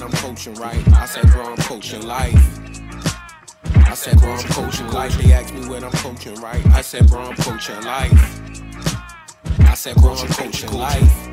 what I'm coaching, right? I said, bro, I'm coaching life. I said, bro, I'm coaching life. They asked me what I'm coaching, right? I said, bro, I'm coaching life. I said, bro, I'm coaching life.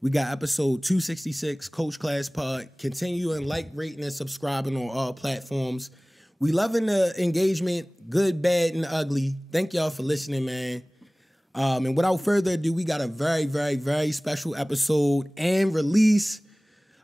We got episode 266, Coach Class Pod. Continuing like, rating, and subscribing on all platforms. We loving the engagement, good, bad, and ugly. Thank y'all for listening, man. Um, and without further ado, we got a very, very, very special episode and release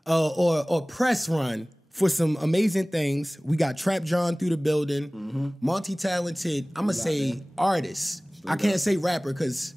uh, or or press run for some amazing things. We got Trap John through the building, multi talented. I'm gonna say artist. I can't say rapper because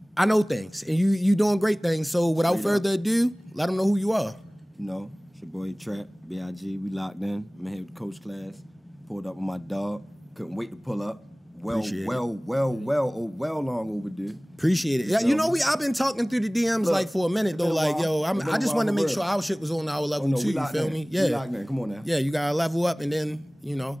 I know things, and you you doing great things. So without Straight up. further ado, let them know who you are. You know, it's your boy Trap, B.I.G. We locked in. I'm here with the coach class. Pulled up with my dog. Couldn't wait to pull up. Well, Appreciate it. well, well, well, oh, well long overdue. Appreciate it. Yeah, you know we. I've been talking through the DMs Look, like for a minute though. a Like while. yo, I'm, It's been I a just while wanted to make sure our shit was on our level Oh, no, too. You feel in. me? We Yeah, locked in. Come on now. yeah. You gotta level up and then you know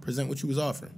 present what you was offering.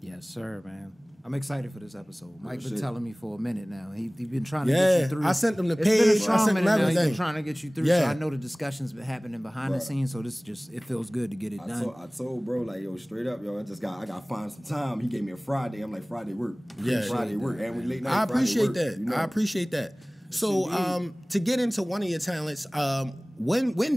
Yes, sir, man. I'm excited for this episode. Mike been shit. telling me for a minute now. He he been trying to Yeah, get you through. I sent him the It's been a page, I sent him now. He's everything. been trying to get you through. Yeah. So I know the discussions been happening behind the scenes. So this just it feels good to get it I done. told, I told bro like yo straight up yo I just got I got to find some time. He gave me a Friday. I'm like Friday work. Yeah. Friday work and we late night. I appreciate that. you know? I appreciate that. So um, to get into one of your talents, um, when when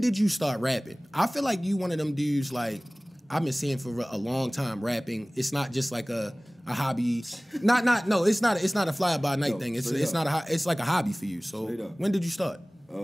did you start rapping? I feel like you one of them dudes like I've been seeing for a long time rapping. It's not just like a a hobby. Not not no. It's not it's not a fly by night No, thing. It's it's up. not a ho- it's like a hobby for you. So when did you start? Uh,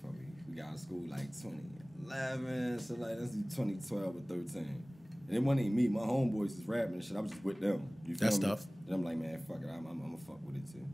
probably we got out of school like 2011, so like let's do 2012 or 13. And it wasn't even me. My homeboys was rapping and shit. I was just with them. You feel That's me? tough. And I'm like, man, fuck it. I'm, I'm, I'm gonna fuck with it too.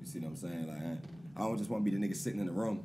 You see what I'm saying? Like, I, I don't just want to be the nigga sitting in the room.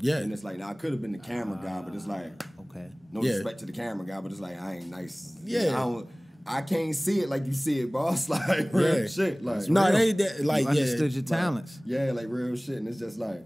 Yeah. And it's like, now I could have been the camera guy, but it's like, okay. no Yeah. respect to the camera guy, but it's like I ain't nice. Yeah. I don't. I can't see it like you see it, boss. Like Yeah. real shit. Like No, real. they, they like you yeah. understood your Like, talents. Yeah, like real shit. And it's just like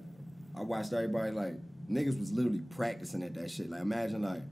I watched everybody like niggas was literally practicing at that shit. Like imagine like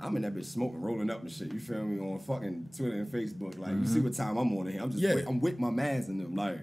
I'm in that bitch smoking, rolling up and shit. You feel me on fucking Twitter and Facebook. Like you see mm-hmm. what time I'm on here. I'm just Yeah. with, I'm with my mans in them. Like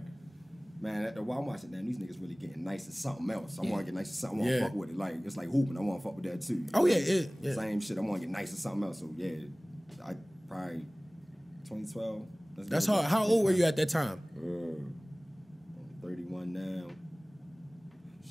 man, at the, while I'm watching that, these niggas really getting nice to something else. I want to get nice to something. I want to Yeah. fuck with it. Like it's like hooping. I want to fuck with that too. Oh, yeah, yeah, yeah. Same shit. I want to get nice to something else. So yeah, I probably 2012. Let's That's hard. How old were you at that time? Uh, I'm 31 now.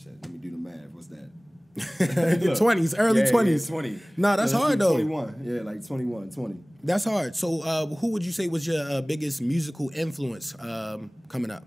Shit, let me do the math. What's that? Your 20s, early Yeah, yeah, 20s. 20. Nah, that's let's hard, though. 21. Yeah, like 21, 20. That's hard. So uh, who would you say was your uh, biggest musical influence um, coming up?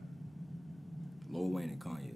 Lil Wayne and Kanye.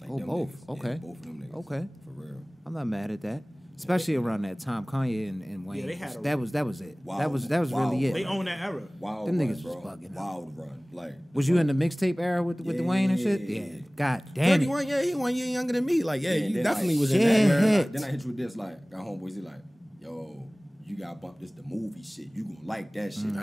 Like Oh, them both. niggas. Yeah, Okay. both of them niggas. Okay. For real. I'm not mad at that. Especially around that time, Kanye and, and Wayne. they had a- that was that was it. Wild- that was that was wild really it. They own that era. Wild Them run, niggas bro. was bugging out. Wild run. Like. Was you in the mixtape era with with the Wayne and shit? Yeah. Yeah. God damn it. 31, yeah, he one year younger than me. Like, yeah, Yeah, you definitely like, was in shit. that era. Yeah. Then I hit you with this, like, got homeboys, he like, yo, you gotta bump this the movie shit. You gonna like that shit. bro.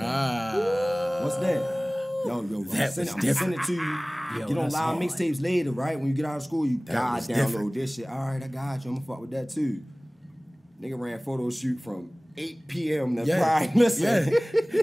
Ah. What's that? Yo, yo, I'm That send, it, I'm gonna send it to you. Yo, Get on LiveMixtapes later, right? When you get out of school, you God was download different. this shit. All right, I got you. I'm gonna fuck with that too. Nigga ran photo shoot from 8 p.m. to Yeah. Listen,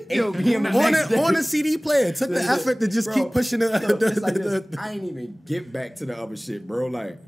8 p.m. the on a, on a CD player. Took the effort to just bro, keep pushing the. look, the- it's like the- the- I ain't even get back to the other shit, bro. Like,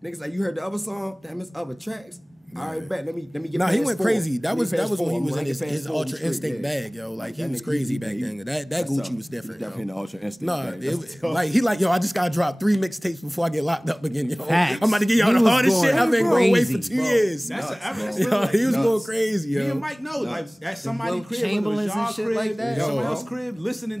niggas like, you heard the other song? Damn, it's other tracks. All right, bet. Let me let me get. Nah, he went four. crazy. That Let was that pass was when he was When in his, his Ultra straight, Instinct yeah. bag, yo. Like he that was nigga- crazy back he- then. That that Gucci tough. was different. Definitely yo. in the Ultra Instinct. Nah, bag. it, like he like yo. I just gotta drop three mixtapes before I get locked up again, yo. Facts. I'm about to get y'all He the hardest shit I've been going away for two bro. years. That's Nuts, the evidence. bro. Yo, he was Nuts. going crazy, Me yo. and Mike know, like Nuts. at somebody Will crib, whether it was Chamberlains and shit crib, like that. somebody else's crib, listening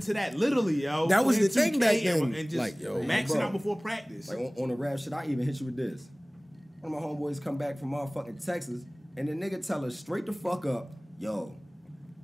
to that literally, yo. That was the thing back then. and just Like, yo, maxing out before practice. Like on, on the rap shit, I even hit you with this. One of my homeboys come back from motherfucking Texas, and the nigga tell us straight the fuck up, yo,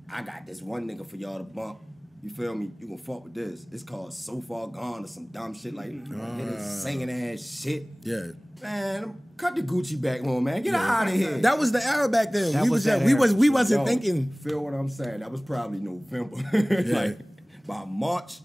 I got this one nigga for y'all to bump. You feel me? You gonna fuck with this. It's called So Far Gone or some dumb shit like mm-hmm. niggas ah. singing ass shit. Yeah. Man, cut the Gucci back on, man. Get out of here. That was the era back then. That we was that we was we wasn't Yo, thinking. Feel what I'm saying? That was probably November. like by March,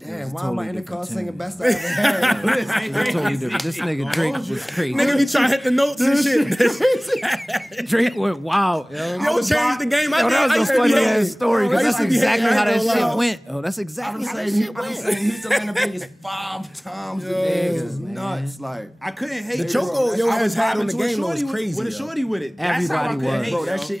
Damn, why totally am I in the car tune. singing best I ever had? This It's totally different. This nigga Drake was crazy. Nigga be trying to hit the notes and shit. Drake went wild, yo. Yo, change the game. I Yo, I that was used a to be funny hating. ass story because used that's exactly how I that shit lie. went. Oh, that's I'm exactly how that shit I'm went. saying Houston, Atlanta, Vegas five times a day. It's nuts. Like, I couldn't hate The choco yo I was had on the game was shorty crazy, With a shorty with it. That's how I Everybody was. hate, bro, that shit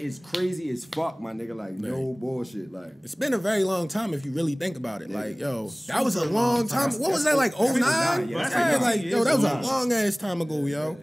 is crazy as fuck, my nigga. Like, no bullshit. Like, It's been a very long time if you really think about it. Like, yo, Super that was a long time. What was that like? that's- 09? Yeah, like yo, that was a long ass time ago, yo.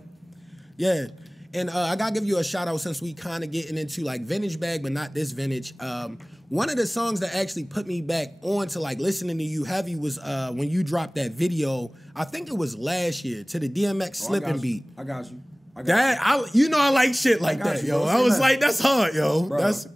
Yeah. And uh, I gotta give you a shout out since we kind of getting into like vintage bag, but not this vintage. Um, one of the songs that actually put me back on to like listening to you heavy was uh, when you dropped that video. I think it was last year to the DMX oh, slipping you. beat. I got you. I got That I, you know, I like shit like that, you, yo. I was that. like, that's hard, yo. Bro, That's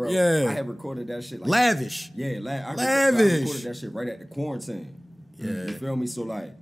Bro, Yeah. I had recorded that shit like lavish. Yeah, la- I, Lavish. I recorded that shit right at the quarantine. Yeah. You feel me? So like,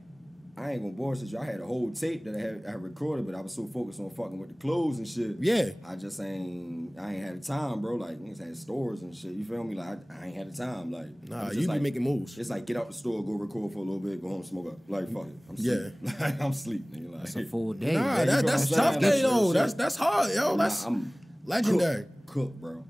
I ain't gonna bullshit you. I had a whole tape that I had, I recorded, but I was so focused on fucking with the clothes and shit. Yeah. I just ain't, I ain't had the time, bro. Like niggas had stores and shit. You feel me? Like I, I ain't had the time. Like Nah, you just be like- making moves. It's like get out the store, go record for a little bit, go home, smoke up. Like fuck it, I'm Yeah. sleep. Like I'm sleep, nigga. Like It's a full day. Nah, that, that's know what I'm tough, saying? day That's though. That's that's hard, yo. That's not- I'm legendary. Cook, cook, bro.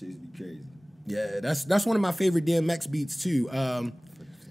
Shit used to be crazy. Yeah, that's that's one of my favorite DMX beats too. Um,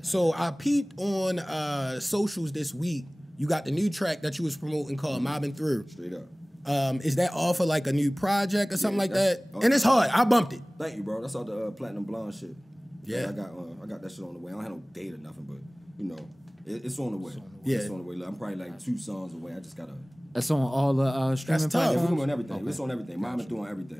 so I peeped on uh, socials this week. You got the new track that you was promoting called "Mobbing Through." Straight up. Um, is that off of like a new project or something like that's- that? And it's hard. I bumped it. Thank you, bro. That's all the uh, platinum blonde shit. Yeah. I got uh, I got that shit on the way. I don't have no date or nothing, but you know, it, it's on the way. Yeah. It's on the way. I'm probably like two songs away. I just gotta. That's on all the uh, streaming tough. Yeah, we platforms. on everything. It's on everything. Mama doing everything.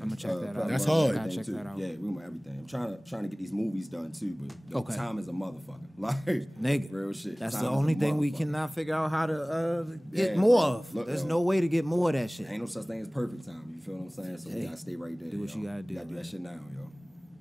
Uh, I'ma check that out. That's Blonde, hard. everything, Gotta check too. that out. Yeah, we on everything. I'm trying to trying to get these movies done too, but yo, Okay. time is a motherfucker. Like Nigga, real shit. That's Time the only thing we motherfucker. cannot figure out how to uh, get Yeah, more of. Look, There's yo. no way to get more of that shit. Ain't no such thing as perfect time. You feel what I'm saying? So we Hey, gotta stay right there. do what yo. you gotta do, Gotta do that shit now, yo.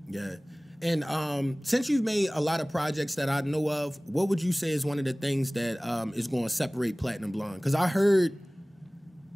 Yeah. And um, since you've made a lot of projects that I know of, what would you say is one of the things that um, is going to separate Platinum Blonde? Because I heard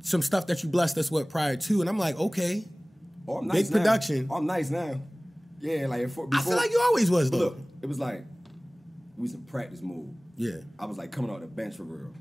some stuff that you blessed us with prior to, and I'm like, okay. Oh, I'm Big now. production. Oh, I'm nice now. Yeah, like before, I feel like you always was though. Look, it was like we was in practice mode. Yeah. I was like coming out of the bench for real.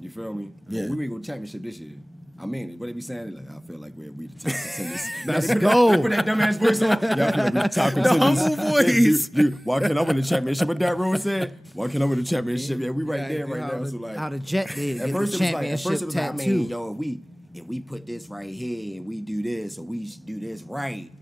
You feel me? Yeah. We may go championship this year. I mean it. What they be saying? Like, I feel like we're we the top contenders. Let's They put go. That, they put that dumbass voice on. Yeah, I feel like we the top contenders. humble voice. You- you- why can't I win the championship? What that rule said? Why can't I win the championship? Yeah, we right Yeah, there right how now. the- So like, how the Jet did at first the it was like, at championship first it was like, I tattoo. mean, yo, if we if we put this right here and we do this or we do this right,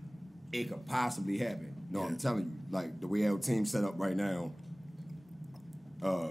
it could possibly happen. No, I'm telling you, like the way our team set up right now, uh,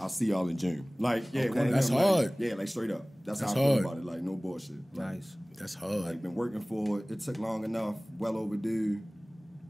I'll see y'all in June. Like, yeah, one of That's them, like, hard. yeah, like straight up. That's, That's how I feel about it. Like, no bullshit. Like, Nice. That's hard. like been working for it. It took long enough, well overdue.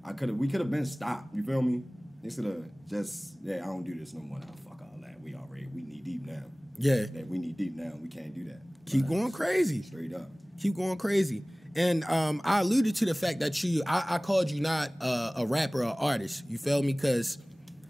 I could have, we could have been stopped. You feel me? Instead of just, yeah, I don't do this no more. Now, fuck all that. We already, we need deep now. Yeah. That we need deep now. We can't do that. Keep going crazy. Straight up. Keep going crazy. And um, I alluded to the fact that you, I, I called you not uh, a rapper or artist. You feel me? Because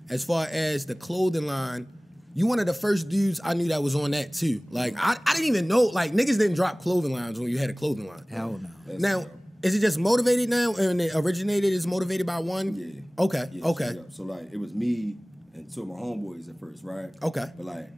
as far as the clothing line, you one of the first dudes I knew that was on that too. Like I, I didn't even know like niggas didn't drop clothing lines when you had a clothing line. Hell no. That's Now, real. is it just motivated now and it originated is motivated by one? Yeah. Okay. Yeah, okay. So like it was me and two of my homeboys at first, right? Okay. But like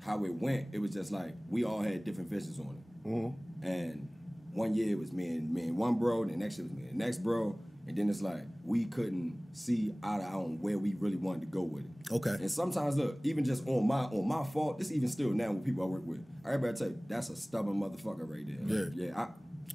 how it went, it was just like we all had different visions on it. Mm-hmm. And one year it was me and me and one bro, and the next year it was me and the next bro. And then it's like we couldn't see eye to eye on where we really wanted to go with it. Okay. And sometimes look, even just on my on my fault, this even still now with people I work with. Everybody tell you that's a stubborn motherfucker right there. Like, yeah. I,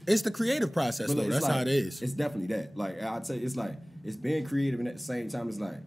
It's the creative process though. That's it's how it is. It's definitely that. Like I tell you, it's like it's being creative, and at the same time, it's like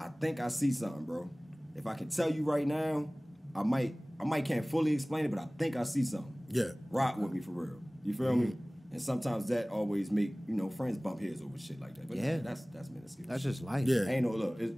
I think I see something, bro. If I can tell you right now, I might I might can't fully explain it, but I think I see something. Yeah. rock with me for real. You feel me? Mm-hmm. And sometimes that always make you know friends bump heads over shit like that. But Yeah. that's that's minuscule. That's just life. Yeah. Ain't no look. It,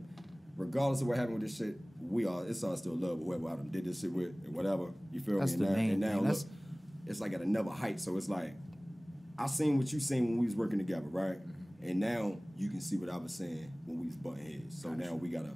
regardless of what happened with this shit, we all it's all still love. Whoever I done did this shit with, and whatever. You feel That's me? the and now, main and now thing. look, That's- it's like at another height. So it's like I seen what you seen when we was working together, right? Mm-hmm. And now you can see what I was saying when we was butting heads. So now we gotta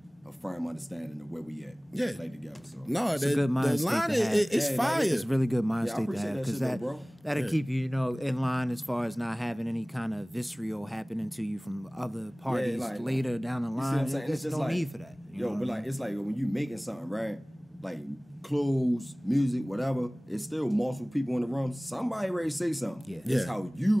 a firm understanding of where we at. Yeah. Play together. So No, It's the, a good mind the state line to is have. it- it's Yeah, fire. It's a really good mind Yeah, state to have because shit, that that'll Yeah. keep you, you know, in line as far as not having any kind of visceral happening to you from other parties like- later down the You see what line. I'm saying? There's no need for that. you Yo, know but what I like mean? it's like when you making something, right? Like clothes, music, whatever. It's still multiple people in the room. Somebody ready to say something. Yeah. It's how you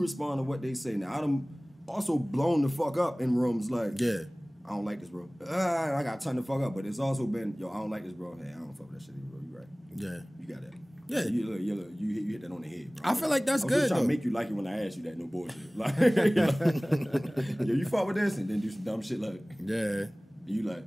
respond to what they say. Now I done also blown the fuck up in rooms like Yeah. I don't like this, bro. Ah, I got turned the fuck up. But it's also been, yo, I don't like this, bro. Hey, I don't fuck with that shit, either, bro. You right. Yeah. You got that. Yeah. You, look, you, look, you, hit, you hit that on the head. Bro. I feel like that's I was just good, trying though. to make you like it when I asked you that. No bullshit. Like, yo, you fuck with this and then do some dumb shit like, Yeah. you like,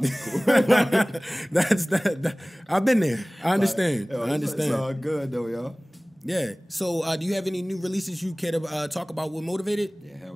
That's that, that- I've been there. I understand. Yo, I understand. It's all good though, y'all. yeah. So, uh, do you have any new releases you care to uh, talk about What Motivated? Yeah, hell. Uh,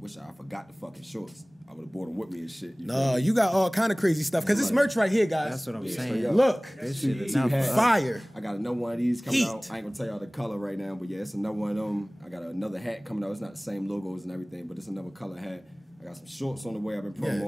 wish I forgot the fucking shorts. I would have bought them with me and shit. You feel No, you got all kind of crazy stuff because this merch right here, guys. That's what I'm Yeah, saying. straight up. Look, This shit is two not hats. for us. fire. I got another one of these coming Heat. out. I ain't gonna tell y'all the color right now, but yeah, it's another one of them. I got another hat coming out. It's not the same logos and everything, but it's another color hat. I got some shorts on the way. I've been Yeah.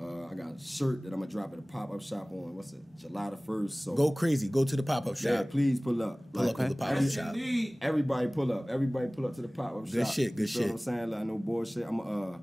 Uh, I got a shirt that I'm gonna drop at a pop up shop on what's it, July the first. So Go crazy. Go to the pop up shop. yeah, please pull up. Pull Like, up to the pop up shop. Everybody pull up. Everybody pull up to the pop up shop. Good shit, good you shit. What I'm saying like no bullshit. I'm uh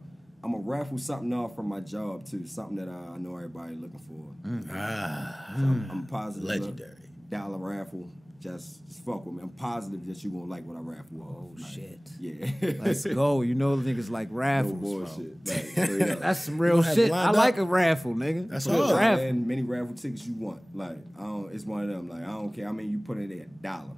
I'm gonna raffle something off from my job too. Something that I know everybody looking for. Ah, So I'm, I'm positive. Legendary. Dollar raffle. Just, just fuck with me. I'm positive that you won't like what I raffle. Oh. Like, shit. Yeah. Let's go. You know the niggas like no raffles. bro. bullshit. Like, straight. That's some real shit. I up? like a raffle, nigga. That's Put a raffle. And many raffle tickets you want. Like I don't. It's one of them. Like I don't care. I mean, you put it at a dollar.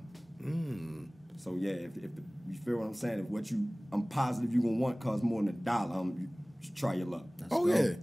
Mm. So yeah, if, if the, you feel what I'm saying, if what you, I'm positive you gonna want costs more than a dollar. Um, you should try your luck. oh go. yeah.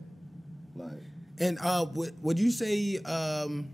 Like And uh, would, would you say, um,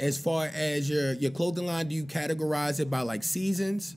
as far as your your clothing line, do you categorize it by like seasons?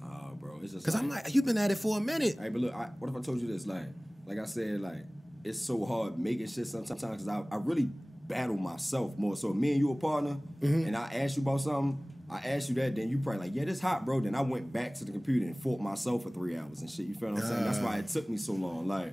nah, bro. It's just Because I'm like, you've been at it for a minute. Hey, but look, I, what if I told you this? Like, like I said, like it's so hard making shit sometimes because I, I really battle myself more. So me and you a partner, Mm-hmm. and I asked you about something. I asked you that, then you probably like, yeah, this hot, bro. Then I went back to the computer and fought myself for three hours and shit. You feel what I'm saying? That's why it took me so long. Like,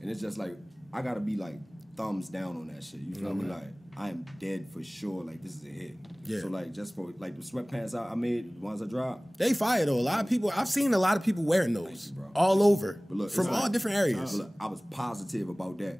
and it's just like I gotta be like thumbs down on that shit. You feel me? Like I am dead for sure. Like this is a hit. Yeah. So like just for like the sweatpants I, I made, the ones I dropped. They fire though. A lot of people. I've seen a lot of people wearing those you, bro. all over But look, from all like- different areas. But look, I was positive about that.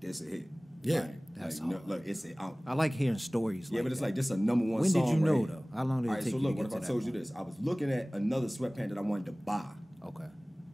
That's a hit. Yeah. Like, That's like, no, look, it's a out. I like hearing stories. Yeah, like but it's that. like this is a number one When did song. you know, right here. though? How long did it All right, take so you to look, what if I that told you this? I was looking at another sweatpant that I wanted to buy, Okay.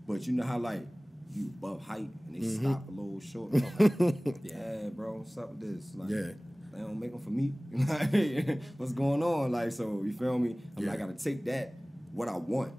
but you know how like you above height and they Mm-hmm. stop a little short. Okay. yeah, bro, what's up with this? Like, Yeah. They don't make them for me. What's going on? Like, so you feel me? I'm Yeah. like, I gotta take that, what I want,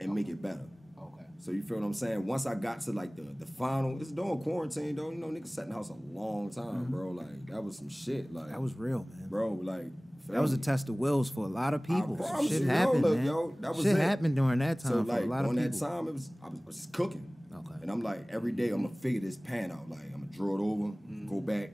and make it better. Okay. So you feel what I'm saying? Once I got to like the the final, it's during quarantine though. You know, niggas sat in the house a long time, bro. Like that was some shit. Like Mm-hmm. That was real, man. bro. Like That was a test of wills for a lot of people. Some shit you, yo, happened, look, man. yo, that was shit it. happened during that time So for a lot of on people. that time, it was I was, I was cooking. Okay. And I'm like every day I'm gonna figure this pan out. Like I'm gonna draw it over, Mm-hmm. go back,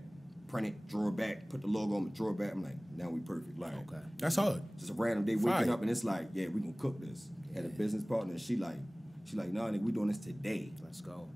print it, draw it back, put the logo on, draw it back. I'm like now we perfect. Like Okay. That's hard. just a random day waking Fire. up and it's like yeah we gonna cook this. Had a business partner and she like she like nah nigga we doing this today. Let's go.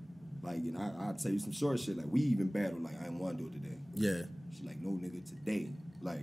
Like, you know, I, I'll tell you some short shit. Like, we even battled, like, I didn't want to do it today. Yeah. She like, no, nigga, today. Like,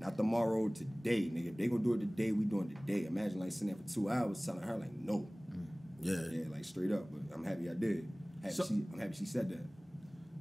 not tomorrow, today, nigga. If they gonna do it today, we doing it today. Imagine, like, sitting there for two hours telling her, like, no. Mm. Yeah. Yeah, like, straight up. But I'm happy I did. Happy So- she, I'm happy she said that.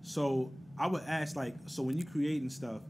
So I would ask, like, so when you creating stuff,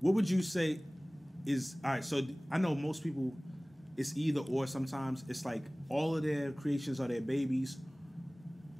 what would you say is all right? So I know most people, it's either or. Sometimes it's like all of their creations are their babies.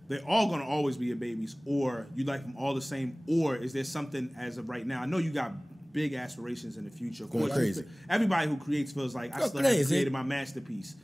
They're all gonna always be your babies, or you like them all the same, or is there something as of right now? I know you got big aspirations in the future. Of Going course, crazy. everybody who creates feels like I Go still haven't created my masterpiece,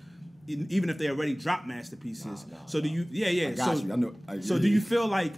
even if they already dropped masterpieces. So do you? Yeah, yeah. I got so, you. I know- I- so do you feel like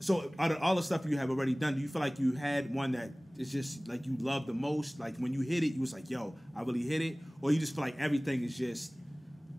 so out of all the stuff you have already done, do you feel like you had one that is just like you love the most? Like when you hit it, you was like, "Yo, I really hit it," or you just feel like everything is just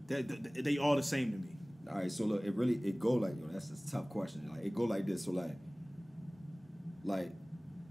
they, they, they all the same to me. All right, so look, it really, it go like, yo, that's a tough question. Like, it go like this. So, like, like,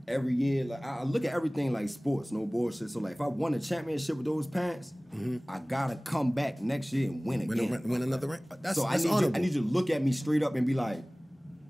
every year, like, I I look at everything like sports, no bullshit. So, like, if I won a championship with those pants, mm-hmm. I gotta come back next year and win Win, again. a, win another ring. That's, so I that's need you. I need you to look at me straight up and be like,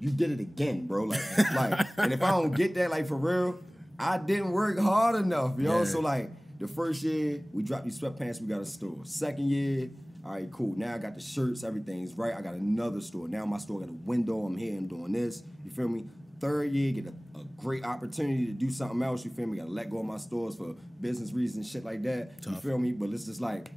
you did it again, bro. Like, like, and if I don't get that, like for real, I didn't work hard enough, yo. Yeah. So like, the first year we dropped these sweatpants, we got a store. Second year, all right, cool. Now I got the shirts, everything's right. I got another store. Now my store got a window. I'm here. I'm doing this. You feel me? Third year, get a, a great opportunity to do something else. You feel me? Got to let go of my stores for business reasons, shit like that. You feel me? But it's just like.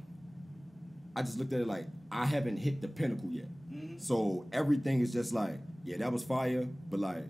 I just looked at it like I haven't hit the pinnacle yet. Mm-hmm. So everything is just like, yeah, that was fire, but like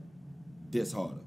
this harder.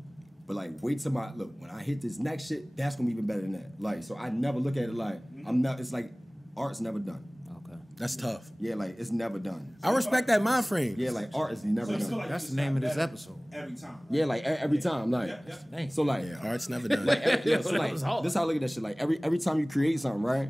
But like wait till my look, when I hit this next shit, that's gonna be even better than that. Like, so I never look at it like I'm not it's like art's never done. Okay. That's tough. Yeah, like it's never done. I respect that mind frame. Yeah, like art is never So done. like That's the name of this better episode. Every time. yeah, like e- every time. Like Yeah, yeah. so like Yeah, art's never done. like, every, yeah, so That like was hard. this how I look at that shit. Like every every time you create something, right?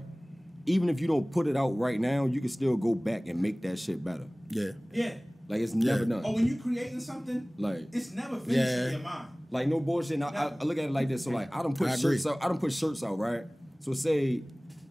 Even if you don't put it out right now, you can still go back and make that shit better. yeah. Yeah. Like it's never Yeah. done. Oh, when you creating something, Like- it's never finished Yeah. in your mind. Like no bullshit. And I, I, I look at it like this. So like I don't put I agree. shirts out. I don't put shirts out, right? So say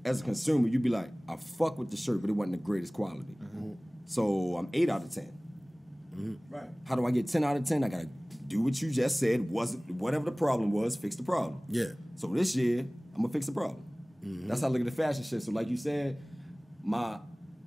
as a consumer, you'd be like, I fuck with the shirt, but it wasn't the greatest quality. Mm-hmm. So I'm eight out of ten. Right. How do I get ten out of ten? I gotta do what you just said. Wasn't whatever the problem was, fix the problem. Yeah. So this year, I'm gonna fix the problem. Mm-hmm. That's how I look at the fashion shit. So like you said, my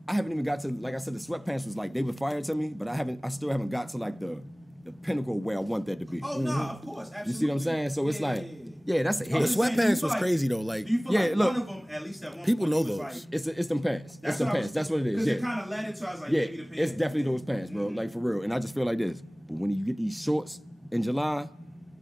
I haven't even got to like I said, the sweatpants was like they were fire to me, but I haven't I still haven't got to like the the pinnacle where I want that to be. Oh mm-hmm. no, of course. Absolutely. You see what I'm saying? So it's Yeah, like, yeah, yeah. yeah, that's a I'm hit. The just saying, do you sweatpants feel was crazy, though, like- you feel Yeah, like look. one of them at least at one People point know those. Like, It's the, it's them pants. It's them pants. was- That's what it is. Yeah. it kind of led into I was like, yeah, maybe the it's definitely those pants, bro. Mm-hmm. Like for real. And I just feel like this. But when you get these shorts in July,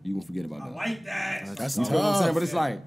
you gonna forget about I that. like that. That's you feel what I'm saying? But it's like,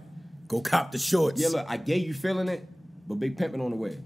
Go cop the shorts. yeah, look, I gave you feeling it, but Big Pimpin' on the way.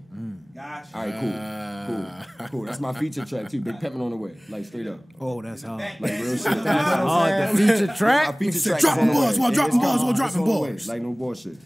Gotcha. All right, cool, cool, ah. cool. That's my feature track too. Big Pimpin' on the way, like straight up. Oh, that's hard. Like real shit. That's line. Oh, the saying. feature My track. feature track dropping is on the bars while dropping it's bars on- while dropping on the way. bars. Like no bullshit.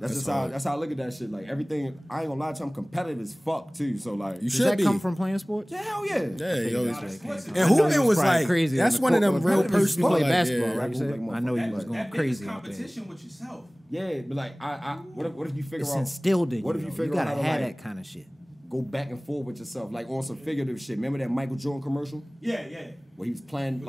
That's. That's, just how that's how I look at that shit. Like everything, I ain't gonna lie to you, I'm competitive as fuck too. So like, You Does should that be. come from playing sports? yeah, hell yeah. Yeah, yo, Nah, the sports is- And I know was like crazy that's one of them real you personal. play basketball, yeah. right? You said? Like I know you was going crazy biggest out there. competition with yourself. Yeah, but like I, I what if, what if you figure It's out instilled in what you. if you though. figure you out gotta how to have like, that kind of shit. go back and forth with yourself, like on some figurative shit. Remember that Michael Jordan commercial Yeah, yeah. where he was playing With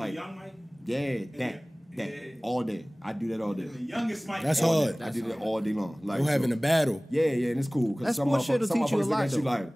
like young Mike, yeah that Yeah. That all day. I do that all day. the youngest Mike. That's ever. hard. I do that all day long. Like We're so- having a battle. Yeah, yeah, and it's cool That because some sports shit motherfuckers, will some teach you a motherfuckers look lot, at you like.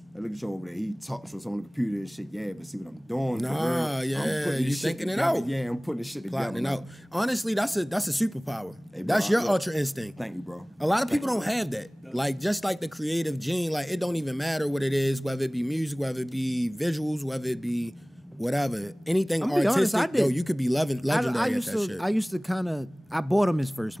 I look at you over there. He talks to us on the computer and shit. Yeah, but see what I'm doing? for Nah, real? I'm yeah, you shit thinking it out. Yeah, I'm putting the shit Plotting together. it out. Honestly, that's a that's a superpower. Hey, bro, that's your look. ultra instinct. Thank you, bro. A lot of people don't have that. Like just like the creative gene, like it don't even matter what it is, whether it be music, whether it be visuals, whether it be whatever, anything I'm honest, artistic. I did. yo, you could be loving legendary I, I at used that to, shit. I used to kind of, I bought him his first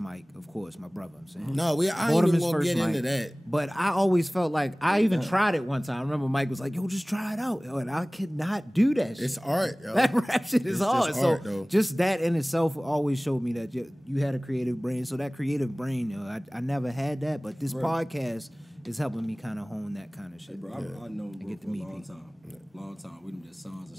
mic, of course, my brother. I'm saying. no, we I bought ain't him even gonna get mic. into that. But I always felt like I even tried it one time. I remember Mike was like, "Yo, just try it out," Yo, and I could not do that. Shit. It's art, yo. That rap shit is It's hard. just so art, though. just that in itself always showed me that you, you had a creative brain. So that creative brain, yo, I, I never had that, but this Right. podcast is helping me kind of hone that kind of shit. Hey, bro, I, I know bro, get to for a meet long people. time, long time. We done did songs and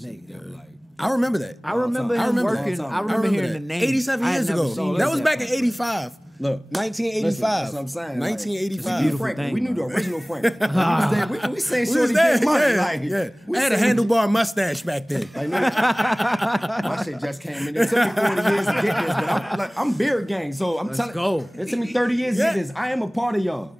shit Nigga. together. Like, I remember that. I remember him I remember working. that. I I remember, remember hearing that. the name. 87 years ago. seen That was back in 85. Look, 1985. Listen, that's what I'm saying. 1985. we, Frank, thing, we knew the original Frank. we, was there, we, we saying We shorty get money. yeah, like, yeah. we I had a handlebar mustache back then. Like, no, my shit just came in. It took me 40 years to get this, but I'm, like, I'm beard gang, so I'm Let's telling go. It took me 30 years Yeah. to get this. I am a part of y'all.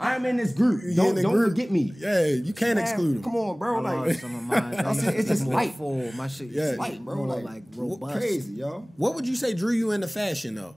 I am in this group. You in Don't the don't group. forget me. Yeah, you can't Man, exclude him. Come on, bro. I Like, some of mine. It's just light. Full. My shit Yeah. is light, bro. more Like, like robust. crazy, yo. What would you say drew you into fashion though?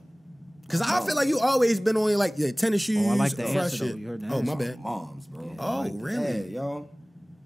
Because I feel like you always been on like yeah, tennis shoes. Oh, I like the fresh answer, though. shit. You heard the Oh my bad. Moms, bro. Oh Yeah, really? yo.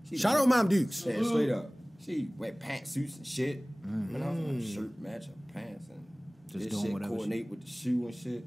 She Shout out Mom Dukes. Yeah, straight up. She wear pantsuits and shit. Man, I was like, shirt match her pants and Mm. Just this doing shit whatever coordinate with the shoe and shit.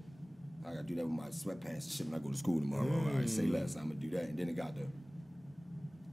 I gotta do that with my sweatpants and shit when I go to school tomorrow. All right, say Mm. less. I'm gonna do that, and then it got the.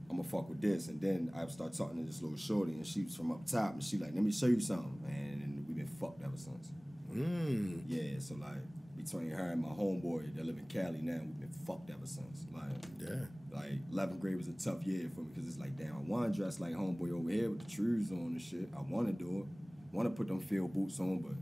I'm gonna fuck with this, and then I start talking to this little shorty, and she was from up top, and she like, let me show you something, man. And we've been fucked ever since. Mm. Yeah, so like between her and my homeboy that live in Cali now, we've been fucked ever since. Like, Yeah. like 11th grade was a tough year for me because it's like, damn, I want to dress like homeboy over here with the trues on and shit. I want to do it. Want to put them field boots on, but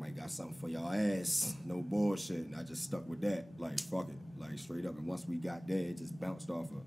might got something for y'all ass. No bullshit. And I just stuck with that. Like, fuck it. Like, straight up. And once we got there, it just bounced off of,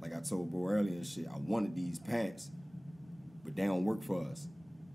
like I told bro earlier and shit, I wanted these pants. but they don't work for us.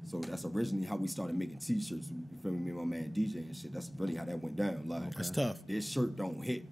So that's originally how we started making T-shirts. You feel me? Me and my man DJ and shit. That's really how that went down. Like That's tough. This shirt don't hit.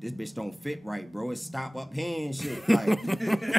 This bitch don't fit right, bro. It stop up here and shit. Like,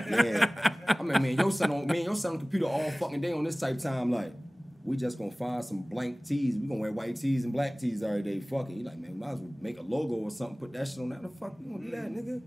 yeah. I mean, man, your son on man, your son on computer all fucking day on this type time. Like, we just gonna find some blank tees. We gonna wear white tees and black tees every day. Fuck it. You like, man, might as well make a logo or something. Put that shit on that. The fuck you gonna do that, mm-hmm. nigga?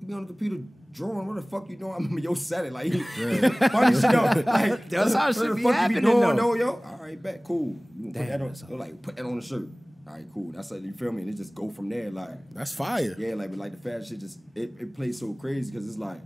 You be on the computer drawing. What the fuck you doing? I remember yo said it like, funny shit though. Like, That's how what shit the be fuck you happening, doing, though. though, yo? All right, bet, cool. You gonna put that on? that's yo, like, put that on the shirt. All right, cool. That's like you feel me. And it just go from there. Like, That's fire. yeah, like but like the fashion shit just it, it plays so crazy because it's like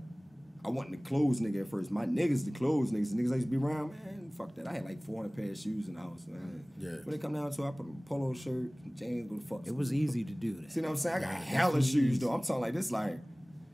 I wasn't the clothes nigga at first. My niggas the clothes niggas. The niggas I used to be around, man, fuck that. I had like 400 pair of shoes in the house, man. Yeah. When it come down to it, I put a polo shirt, some jeans, go to fuck. It was easy to do that. See what I'm saying? I got hella shoes though. I'm talking like this like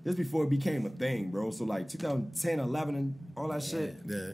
this before it became a thing, bro. So like 2010, 11, and all that shit. Yeah.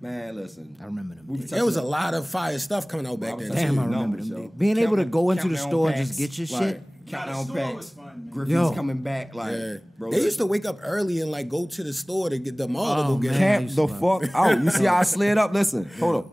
Man, listen. I remember them We days. touching- There was a lot of fire stuff coming out back then. Damn, I remember them Being able to go into the store and just get your like, shit. Counting the on store packs. was fun, man. Yo. coming back, like Yeah. bro. they used to wake up early and like go to the store to get the mall to Oh, go get man. Camp the to fuck out. You see how I slid up? Listen, hold up.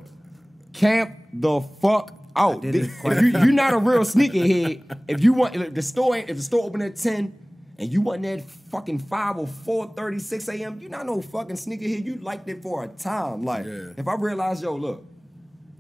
Camp the fuck out. If you you're not a real sneakerhead, if you want if the store if the store open at ten and you wasn't at fucking five or four thirty six a.m., you not no fucking sneakerhead. You liked it for a time. Like Yeah. if I realize, yo, look,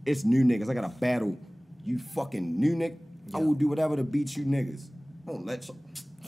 it's new niggas. I got to battle you fucking new nigga. I will do whatever to beat you niggas. I don't let you.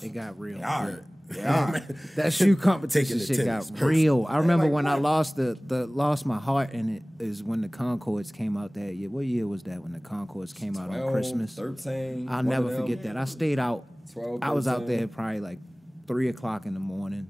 It got real. Yeah, all right. Yeah. That shoe competition shit got tennis. real. I remember like, when I lost the the lost my heart in it is when the Concords came out that year. What year was that when the Concords came out on Christmas? 13. I'll never forget that. I stayed out. 12, I was out there probably like three o'clock in the morning,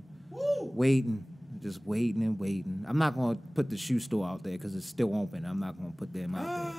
waiting, just waiting and waiting. I'm not gonna put the shoe store out there because it's still open. I'm not gonna put them out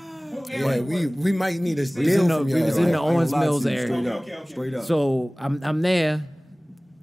Yeah, we we might need a was deal the- from we y'all. was in the I ain't gonna Owings Mills area. Straight up. okay, okay. Straight up. So I'm I'm there.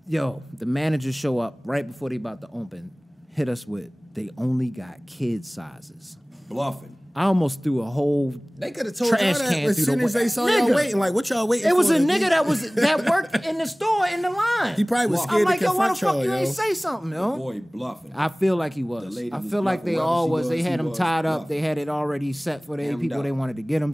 Yo, the managers show up right before they about to open. Hit us with they only got kid sizes. bluffing. I almost threw a whole. They could have told Trash y'all that can as through soon the as they window. saw y'all Nigga. waiting. Like, what y'all waiting It was for? a nigga do? that was that worked in the store in the line. He probably was I'm scared I'm like, to yo, why the confront fuck y'all, you yo. ain't say something, yo? Boy, bluffing. I feel like he The was. lady I was feel like bluffing. they Whoever all she was. They was, had she them was tied up. bluffing. They had it already set for the Hammed people up. they wanted to get them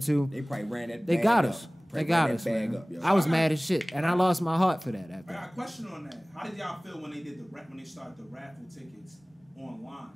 to. They probably ran that. They bag got up. us. Probably They got ran us, bag man. up, yo. I was mad as shit, and I lost my heart for that. I After. got a question on that. How did y'all feel when they did the ra- when they started the raffle tickets online?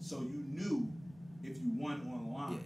So you knew if you won online.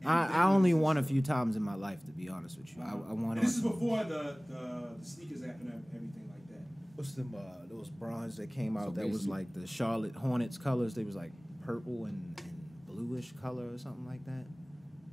And I, I only just- won a few times in my life, to be honest with you. I, I won. And this is before the, the, the sneakers app and everything like that. What's them? Uh, those bronze that came out So that was like the Charlotte Hornets colors. They was like purple and, and bluish color or something like that.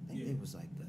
I think Yeah. it was like the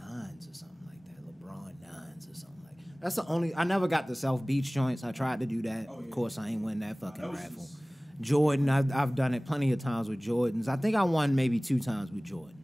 nines or something like that. LeBron nines or something like. That's the only. I never got the South Beach joints. I tried to do that. Oh, yeah. Of course, I ain't win that fucking that raffle. just- Jordan, I've, I've done it plenty of times with Jordans. I think I won maybe two times with Jordan.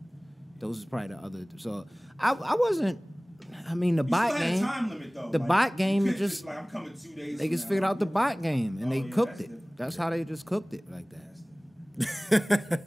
Those is probably the other. So I, I wasn't. I mean, the You bot still had a game. time limit though. the Like, bot game couldn't just- like I'm coming two days. They just now. figured out the bot game and Oh, they yeah, cooked that's it. different. That's how they just cooked it like that.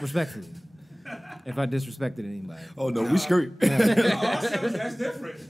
Respectfully, if I disrespected anybody, Oh no, we screwed. Oh, that's, that's different.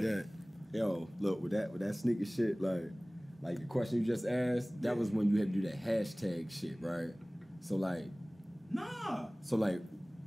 Yeah. Yo, look with that with that sneaker shit, like, like the question you just asked, that was when you had to do that hashtag shit, right? So like, nah. so like,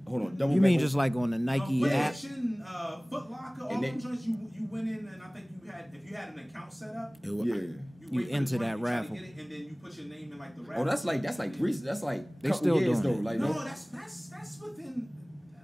hold on, double. you mean on- just like on the Nike uh, app? Foundation, uh, Foot Locker, all And them joints you you went in and I think you had if you had an account set up, It wa- Yeah. you, You wait enter that you try to raffle. it, and then you put your name in like the raffle. Oh, that's like that's like recent. That's like They couple still years doing though. it. Like no, no, that's that's that's within. Uh,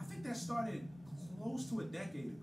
I think that started close to a decade ago.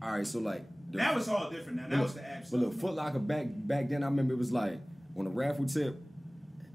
all right. So like, That was all different now. That look, was the app But look, Foot Locker back back then, I remember it was like on a raffle tip.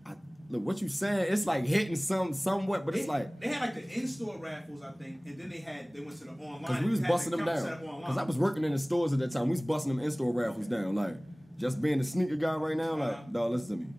I, look, what you saying? It's like hitting some somewhat, but it's like they had like the in-store raffles, I think, and then they had they went to the online. Cause we was busting them down. set up online. Cause I was working in the stores at that time. We was busting them in-store raffles down. Like, just being the sneaker guy right now, like, Uh-huh. dog, listen to me.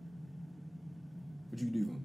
What you do for?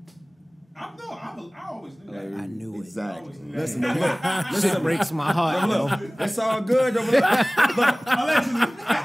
I know. I, was- I always knew that. Like, I knew it. exactly. it. Listen, though, look, listen, Shit breaks my heart. look, yo. look, it's all good. Though, but look,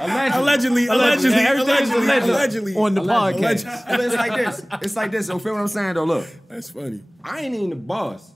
Allegedly, allegedly, allegedly, allegedly, on the Allegedly. podcast. But it's like this. It's like this. So feel what I'm saying though? Look, That's funny. I ain't even the boss.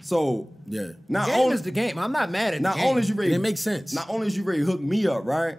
So Yeah. not Game only is the game. I'm not mad at not the game. only is you ready, It makes sense. Not only is you ready to hook me up, right?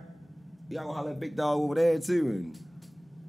y'all gonna holler at Big Dog over there too. And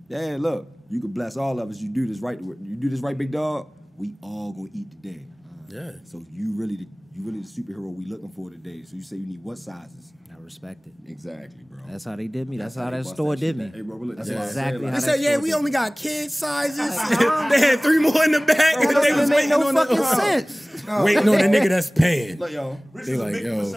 yeah, look, you could bless all of us. You do this right. You do this right, Big Dog. We all gonna eat today. Yeah. So you really the you really the superhero we looking for today. So you say you need what sizes? I respect it. Exactly, bro. That's how they did me. That's, how they that store that did me. down. Hey, bro, look, That's that's why I said, exactly like- how They that said, yeah, store we did only got kid sizes. they had three more in the back. Bro, they was waiting no on the, fucking uh, sense. waiting on the nigga that's paying. Look, yo, They like, yo,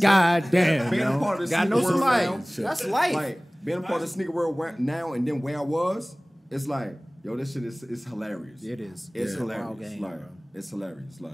God damn, being a yo. part of the God sneaker knows world somebody. That's life. like being a part of the sneaker world now and then where I was, it's like, yo, this shit is it's hilarious. It is. It's Yeah. hilarious. Game, like bro. it's hilarious. Like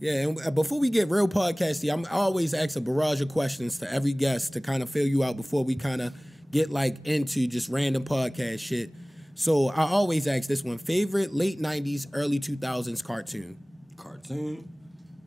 Yeah, and uh, before we get real podcasty, I'm I always ask a barrage of questions to every guest to kind of fill you out before we kind of get like into just random podcast shit. So I always ask this one: favorite late '90s, early 2000s cartoon. cartoon.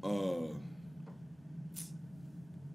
Uh,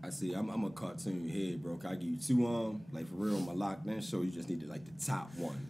I see. I'm, I'm a cartoon head, bro. Can I give you two um like for real? My lockdown show. You just needed like the top one.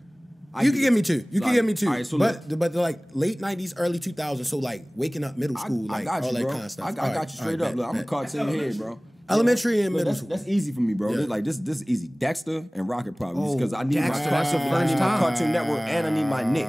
I You can give me two. You can like, give me two. All right, so look, but but they're like late '90s, early 2000s. So like waking up, middle school, I like got all that bro. kind of stuff. I, got, I got right, you straight right, up. Look, I'm a bet, bet. cartoon head, bro. Elementary and middle that's, school. that's easy for me, bro. Yeah. This, like this, this is easy. Dexter and Rocket Oh, because I need my Dexter, special, that's I need my. Cartoon Network, and I need my Nick.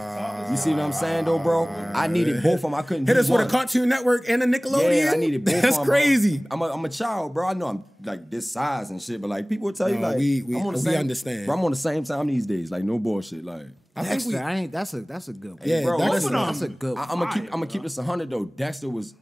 You see what I'm saying, though, bro? I needed both of them. I couldn't. Hit do us with a. Cartoon Network and a Nickelodeon. Yeah, I needed both. That's of 'em, bro. crazy. I'm a, I'm a child, bro. I know I'm like this size and shit, but like people will tell you No, like we- we- I'm on the we same, understand. Bro, I'm on the same time these days. Like no bullshit. Like I think Dexter, we. I ain't. That's a that's a good one. Yeah, bro, that's, listen, that's a good. I, I'm gonna keep I'm gonna keep this hundred though. Dexter was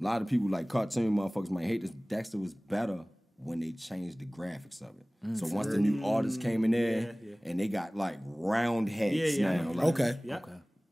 a lot of people like cartoon motherfuckers might hate this. Dexter was better when they changed the graphics of it. Mm. so once the new artists mm. came in there yeah, yeah. and they got like round heads Yeah, yeah. now, like, Okay. Yeah.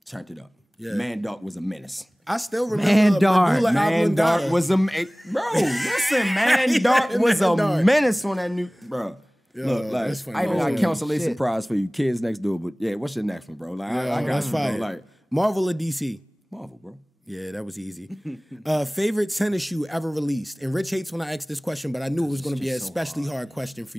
turned it up. Yeah. Mandark was a menace. I still remember Man the Dark, Medulla Mandark was a ma- bro. Listen, Mandark was Man a Dark. menace on that new bro. Yo, Look, like that's funny. I even got Holy a cancellation shit. prize for you, kids next door. But yeah, what's your next one, bro? Like I, I got that's you, bro. fire. Like Marvel or DC? Marvel, bro. Yeah, that was easy. uh, favorite tennis shoe ever released? And Rich hates when I ask this question, but I knew it was going to be an so especially hard question for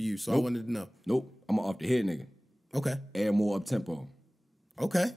you, so I wanted to know. Nope, I'm an off the head nigga. Okay, Air more up tempo. okay.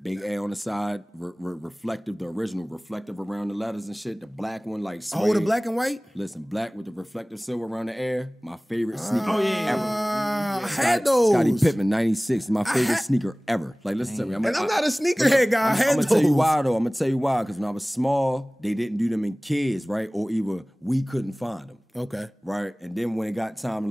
Big A on the side, re- re- reflective, the original, reflective around the letters and shit. The black one, like Oh, the black and white. Listen, black with the reflective silver around the air. My favorite sneaker Oh, yeah, yeah. ever. I Scott- had those. Scottie Pippen, 96. My favorite had- sneaker ever. Like, listen to me. I'm, And I'm not a sneakerhead guy. I I'm, had gonna tell you why though. I'm gonna tell you why. Because when I was small, they didn't do them in kids, right? Or either we couldn't find them. Okay. Right. And then when it got time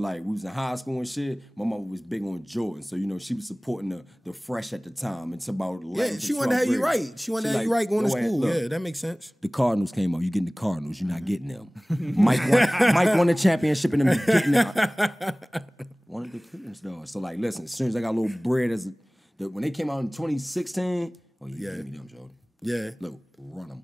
like we was in high school and shit, my mom was big on Jordan. So, you know, she was supporting the the fresh at the time. It's about 11 Yeah, she wanted to have you right. She wanted to have you right going to school. look, Yeah, that makes sense. The Cardinals came out. You getting the Cardinals. You're not mm-hmm. getting them. Mike won, Mike won the championship and them getting out. One of the Clippers though. So like, listen. As soon as I got a little bread, as the, when they came out in 2016, oh yeah, Yeah. give me them, Jordan. Yeah. Look, run them.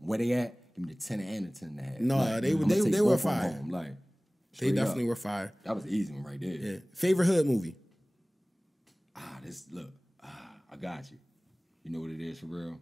Where they at? Give me the 10 and the 10 and a. No, Like, they- I'ma they- they were both fire. Home. Like, They definitely up. were fire. That was an easy one right there. Yeah. Favorite hood movie? Ah, this look. Ah, I got you. You know what it is for real?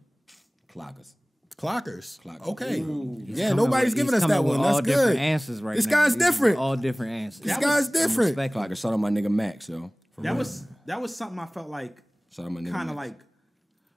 Clockers. Clockers. Clockers. Okay. Ooh. Yeah, nobody's with- giving us that one. That's all different good. answers right This now. guy's These different. All different answers. This That guy's was- different. Respect him. Clockers. Shout out my nigga Max, yo. For That real. was that was something I felt like Shout out my nigga kind of like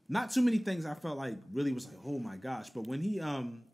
not too many things I felt like really was like oh my gosh but when he um I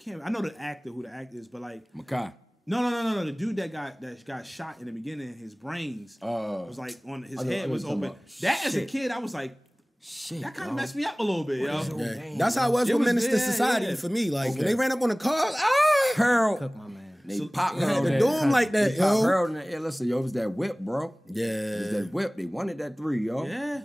can't I know the actor who the actor is but like Mekhi. no no no no no the dude that got that got shot in the beginning his brains Oh. was like on his I head was open talking about. that as a kid I was like Shit. that kind of messed me up a little bit yo Yeah. That's how it was It with was- Menace yeah, Society yeah. for me. Like when they ran up on the car, ah, Pearl. Cook my man. They So- pop they had Pearl to that- do him like that, They pop yo. Pearl in the air. Listen, yo, it was that whip, bro. It was Yeah. that whip. They wanted that three, yo. Yeah,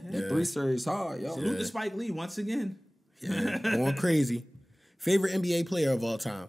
That three series hard, yo. salute to Spike Lee once again yeah. Going crazy. Favorite NBA player of all time?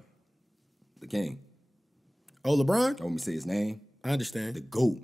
The king. Oh, LeBron? Don't want me to say his name. I understand. The GOAT.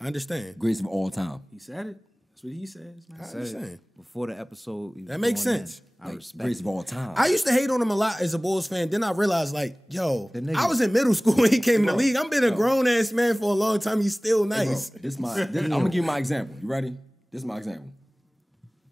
I understand. Greatest of all time. he said it that's what he says man I Said it understand. Before the episode, he That makes going in. sense. I Like, respect. greatest it. of all time. I used to hate on him a lot as a Bulls fan. Then I realized, like, yo, I was in middle school when he came in the league. I've been a grown ass man for a long time. He's still Hey, bro, nice. this my. This, I'm gonna give you my example. You ready? This is my example.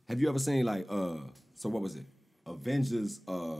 Have you ever seen like uh? So what was it? Avengers. Uh.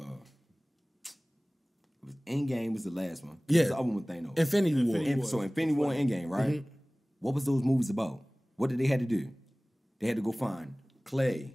it was Endgame was the last one. Yeah. What's the other one thing though. Infinity War. In- so Infinity War and Endgame, right? Mm-hmm. What was those movies about? What did they had to do? They had to go find clay.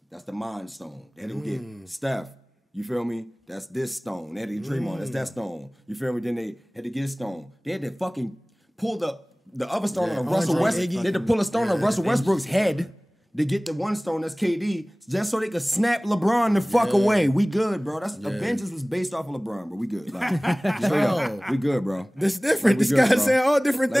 That's the mind stone. They had to go Mm. get Steph. You feel me? That's this stone. They had to get Draymond. That's Mm. that stone. You feel me? Then they had to get stone. They had to fucking pull the the other stone Yeah, on Russell Andre West. They had to pull a stone on Russell Westbrook's head to get the one stone that's KD, just so they could snap LeBron the fuck Yeah. away. We good, bro. That's Yeah. Avengers was based off of LeBron, bro. We good. Like, straight up. We good, bro. This different. Like, this good, guy's saying all different Like,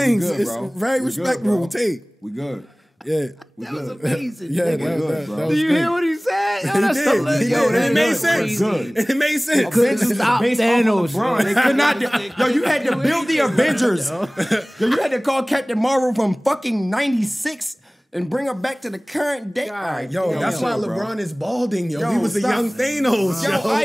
things. good, it's very We good, respectable bro. take. We good. Yeah. We That was good. amazing. Yeah, nigga. that, good, that, bro. that Do you great. hear what he said? Yo, He that's did. hilarious. He Yo, did. that It made was sense. crazy. Good. It made sense. Avengers was Stop Thanos, off LeBron. They could not. Yo, you had to build the Avengers. Yo, you had to call Captain Marvel from fucking '96 and bring her back to the current day. All right, Yo, yo, that's yo, why bro. LeBron is balding, yo. Yo, he was a young Thanos, yo. Yo, I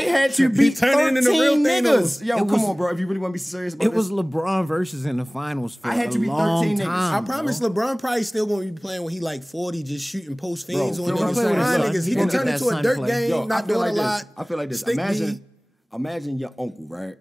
had to He beat turned 13 into the real niggas. Thanos. Yo, It come was- on, bro. If you really want to be serious about It was LeBron versus in the finals for I had a to be long 13 niggas. time. I promise LeBron probably still gonna be playing when he like 40, just shooting post Bro, fades on feel what I'm niggas. saying? Niggas. He he can turn into a dirt play. game, Yo, not doing like a lot. this. I feel like this. Stick Imagine, imagine your uncle, right?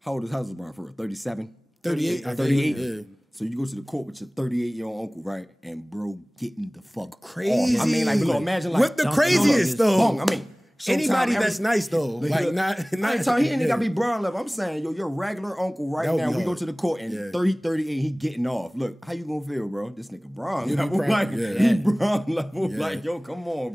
How old is how's LeBron for? real? 37? 38, I think, 38. Yeah. So you go to the court with your 38 year old uncle, right? And bro, getting the fuck crazy. Off. I mean, like, look, imagine like With the craziest on though. Bong, I mean, Anybody sometime that's every- nice though, like Look, not I not ain't telling he ain't yeah. gotta be Brown level. I'm saying, yo, your regular uncle right now. We go to the court and Yeah. 30, 38, he getting off. Look, how you gonna feel, bro? This nigga Brown You be level, proud, like yeah. he Brown level, Yeah. like yo, come on,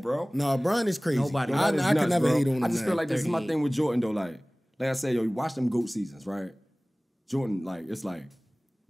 bro. No, Brian is crazy. Nobody- I, That is I can nuts, never bro. hate on him. I just feel like this is my thing with Jordan though. Like, like I said, yo, you watch them goat seasons, right? Jordan, like, it's like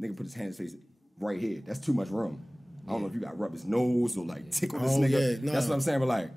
nigga put his hand in his face right here. That's too much room. I don't know if you got to rub his nose or like tickle this Oh, nigga. yeah, no. That's what I'm saying. But like,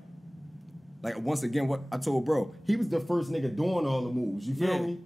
like once again, what I told bro, he was the first nigga doing all the moves. You feel Yeah. me?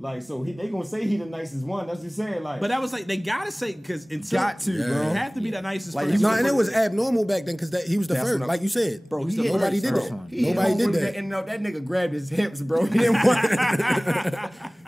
Like, so he, they gonna say he the nicest one. That's what he's saying. Like, But that was like they gotta say because until Got to, you bro. have to be the nicest Like, person. No, and it was abnormal back then because that he was the That's first, what I'm- like you said. Bro, He he did- nobody hit did first, that. bro. He hit Nobody home did with that. And no, that nigga grabbed his hips, bro. He didn't want.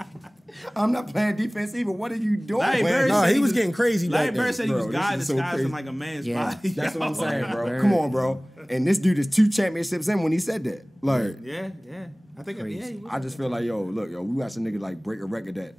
I'm not playing defense either. What are you doing? Larry Bird No, he he was was- getting crazy Larry back Bird then. said he was this God is so disguised in like a man's Yeah. body. That's what I'm saying, bro. Bird. Come on, bro. And this dude is two championships in when he said that. Like, Yeah, yeah. I think yeah. He. I just feel like, yo, look, yo, we watched a nigga like break a record that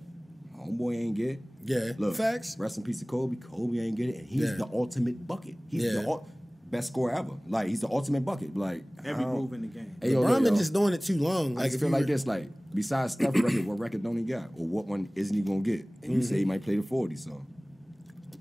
homeboy ain't get. Yeah. Look, Facts. Rest in peace to Kobe. Kobe ain't get it, and he's Yeah. the ultimate bucket. He's Yeah. the ul- best scorer ever. Like, he's the ultimate bucket. Like Every move in the game. Hey, yo, LeBron been yo. just doing it too long. I Like just if feel like were- this, like besides Steph record, what record don't he got, or what one isn't he gonna get? And you mm-hmm. say he might play the forty, so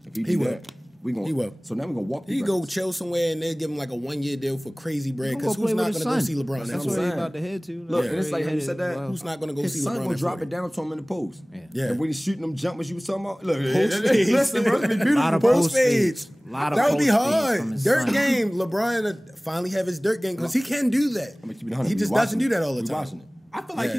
if he, He do will. that, we gonna He will. So now we're gonna walk. He these go records. chill somewhere and they give him like a one year deal for crazy bread because who's not gonna his go see. LeBron? That's what where I'm he saying. about to head to. Look, That's and it's like he you said that, as well. Who's not gonna go His see son LeBron? gonna at drop it down to him in the post. Yeah. Yeah. And when he's shooting them jumpers you was talking about, look, Post fades. listen, bro, it's beautiful. Lot of Post post fades. fades. Lot of that would be hard. Dirt game. LeBron finally have his dirt game because he can do that. I'm gonna keep it 100. He just doesn't do that all the We time. Watching it. I feel like he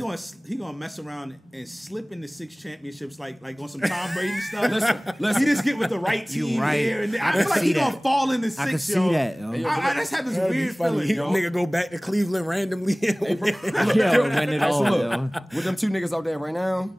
gonna he gonna mess around and slip into six championships like like on some Tom Brady stuff. Listen, listen. He just get with the right You team right. here and there. I I, feel like see he gonna that. fall into six. I can see yo. that, yo. I, I just have this That'd weird funny. feeling. Yo. Nigga go back to Cleveland randomly. Yeah, win it all. yo. with them two niggas out there right now,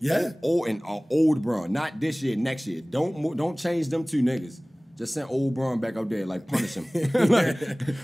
yeah. old and uh, old Braun, not this year, next year. Don't don't change them two niggas. Just send old Braun back out there, like punish him, like,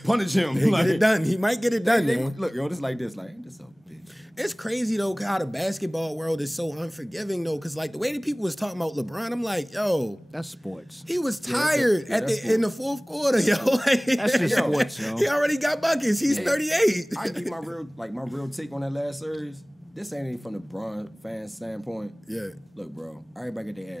punish him. He like, get it done. He might get it done. They- yo. look, yo, this like this, like this. A bitch. It's crazy though how the basketball world is so unforgiving though, because like the way the people was talking about LeBron, I'm like, yo, That's sports. he was Yeah, that's tired. Yeah, at that's the in the fourth quarter, yo. Like, That's just Yo. sports, yo. He already got buckets. He's Hey, 38. I give my real like my real take on that last series. This ain't even from the Braun fan standpoint. yeah, Look, bro, everybody get their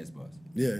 ass bust. yeah.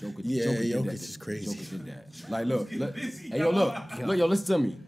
Joker, Yeah, Joker did Jokic that. is crazy. Joker did that. Like, look, look busy, hey, yo, look, look, yo, listen to me.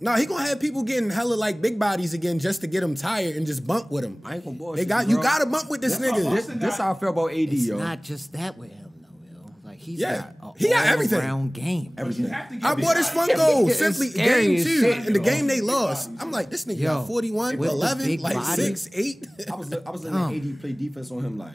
No, he gonna have people getting hella like big bodies again just to get him tired and just bump with him. I ain't gonna bullshit. They got you you gotta bump with this This, nigga. this, this how I feel about AD, It's yo. not just that with him, though, yo. Like he's Yeah. got a He got everything. round game. Everything. have to get I bought his Funko simply game as two shit, in the game they lost. I'm like, this nigga Yo, got 41, 11, like body. 6, 8. I was I was letting AD play defense on him like,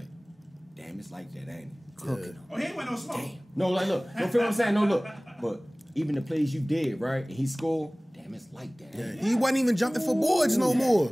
damn, it's like that, ain't it? Cooking. Oh, he ain't want no smoke. No, like look, don't feel what I'm saying. No, look, but even the plays you did right, and he scored. Damn, it's like that. ain't it? he wasn't even jumping for boards no more.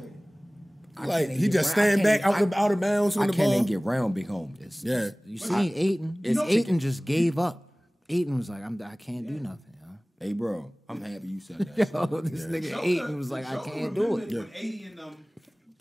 I Like he just round- stand back out even- the out of bounds I when the can't even get round, big home. It's, Yeah. it's- you seen Ayton? It's- Ayton just gave up. Ayton was like, I'm, I can't do nothing. Yo. Hey, bro, I'm happy you said that. Yo, this nigga Ayton was like, I can't do it. remembered When AD and them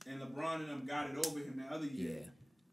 and LeBron and them got it over him the other year. Yeah.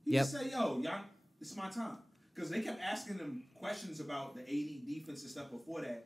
He yep. just say, "Yo, y'all, it's my time." Because they kept asking him questions about the AD defense and stuff before that,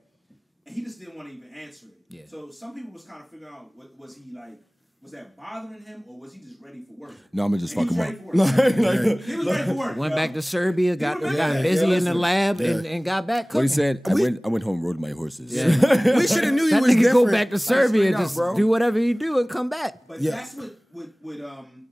and he just didn't want to even answer it. Yeah. So some people was kind of figuring out what was he like was that bothering him or was he just ready for work? No, I'm just fucking up. like, like, he was ready for work. Went bro. back to Serbia, got, got busy yeah, in the lab, yeah. and, and, got back. Cooking. What he said, we, I went, I went home, rode my horses. we should have knew you was different. go back to Serbia, like, just out, do whatever you do, and come back. But that's what, what, what um,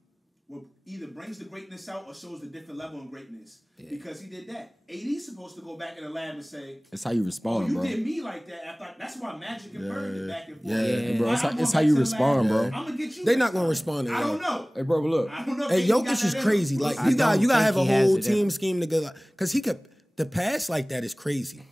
either brings the greatness out or shows the different level of greatness. Yeah. Because he did that. AD's supposed to go back in the lab and say, "It's how you respond, oh, you bro. did me like that. After thought that's why Magic and yeah. Bird back and forth. Yeah, yeah. bro. It's, how, it's how you respond, lab, bro. I'm gonna get you. They not gonna respond. I don't know. Hey, bro, look. I don't know. Hey, Jokic is crazy. Like you got you gotta have a whole team scheme together. Cause he could the pass like that is crazy.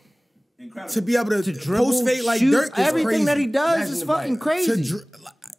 Incredible. To be able to, to dribble, post fade like shoot, Dirk is everything crazy. that he does Imagine is fucking crazy. Dri-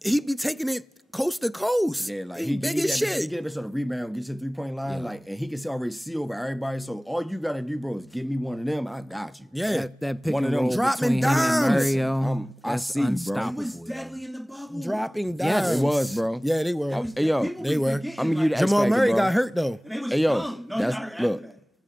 he be taking it coast to coast. Yeah, like he, he big he, as he, shit. He get a bitch on the rebound, get to the three point line, yeah. like, and he can see, already see over everybody. So all you gotta do, bro, is give me one of them. I got you. Yeah, that, that pick one of them dropping dimes. Mario, um, I see, bro. He was deadly in the bubble. Dropping dimes. Yes, it was, bro. Yeah, they were. Was, hey, yo, they were. I mean, you. Like, Jamal expected, Murray bro. got hurt though. Hey, yo, no, that's look.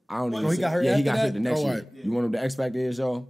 I don't oh, know. He got hurt yeah, he got hurt the next oh, year. You want to the X factor y'all?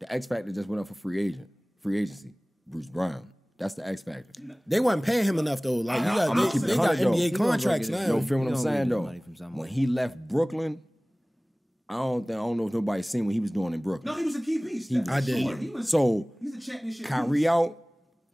The X factor just went up for free agent, free agency. Bruce Brown. That's the X factor. They weren't paying him enough though. Like you got, they, they got NBA contracts now. Yo, feel what I'm saying though? When he left Brooklyn, I don't think I don't know if nobody's seen what he was doing in Brooklyn. No, he was a key piece. He was I did. He was, so he's a championship. Kyrie out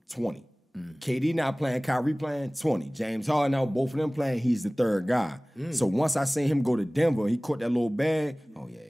twenty. Mm. KD not playing, Kyrie playing 20. James Harden now, both of them playing, he's the third guy. Mm. So once I seen him go to Denver, he caught that little bag. Oh, yeah,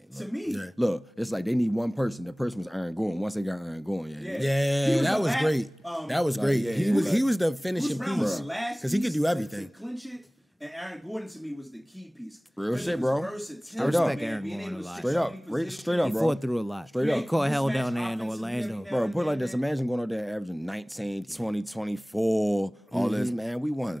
to me. Yeah. Look, it's like they need one person. The person was Aaron Gordon. Once they got Aaron Gordon, yeah, yeah, yeah was that, was back, um, that was great. that was great. he was he was the finishing piece because he could do everything. Clinch it, and Aaron Gordon to me was the key piece. Real shit, bro. Straight I respect Aaron Gordon a lot. Straight up, straight, straight up, bro. He fought through a lot. Straight up. He caught hell down there in Orlando. Bro, put it like this. Imagine going out there averaging 19, 20, 24, all mm-hmm. this, man. We won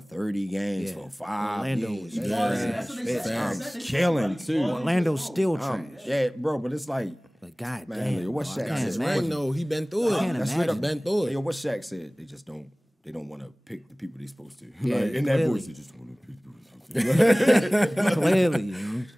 30 games yeah. for five. Orlando was trash. I'm killing, too. Orlando's still trash. Um, yeah, bro, but it's like... But God man, damn, yo, what Shaq said? Right, no, he been through it. That's straight been through it. Yo, what Shaq said? They just don't. They don't want to pick the people they're supposed to. Yeah, like, in that voice, they just want to pick Clearly.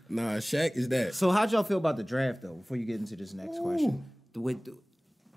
Nah, Shaq is that. So how'd y'all feel about the draft though? Before you get into this next Ooh. question,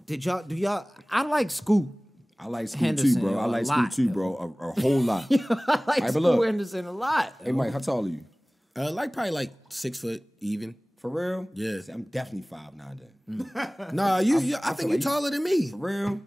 did y'all do y'all? I like Scoot. I like Scoot Henderson, too, bro. I like Scoot lot, too, bro. A, a whole lot. I like right, Scoot look. Henderson a lot. Hey, Mike, how tall are you? Uh, like probably like six foot even. For real? Yes, I'm definitely five nine. Then. Mm. nah, you. I, I, think you're taller than me. For real.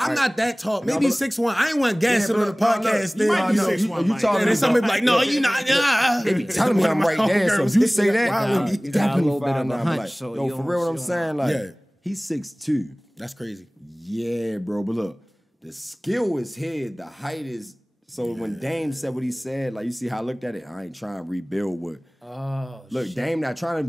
I'm not that tall. Maybe no, six one. I ain't want gassing yeah, on the podcast. No, no, you might be six one. You, talking? And somebody like, no, you not. Yeah, They be telling me I'm right there. So if you say that, nah, you got a little bit on the hunch. So for real, what I'm saying, like, he's six two. That's crazy. Yeah, bro. But look, the skill is here. The height is. So yeah. when Dame said what he said, like you see how I looked at it, I ain't trying to rebuild with. Oh, look, shit. Dame not trying to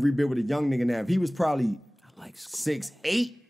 rebuild with a young nigga now. If he was probably I like school. six eight,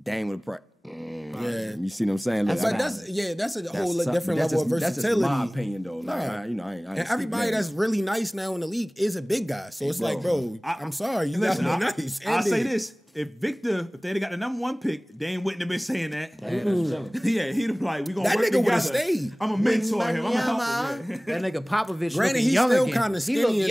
Dame would have probably Mm, yeah, you see what I'm saying? Like, that's yeah, that's a that's whole different level just, of versatility. That's my opinion, though. Like. I, you know, I, I and everybody that's really nice now in the league is a big guy. So it's bro, like, bro, I, am sorry, you listen, guys are nice. I'll say this: if Victor, if they'd have got the number one pick, Dame wouldn't have been saying that. yeah, he'd have like, we gonna that work nigga would have stayed. I'm a mentor him. I'm a help him. That nigga Popovich. Granted, he's young still kind of skinny and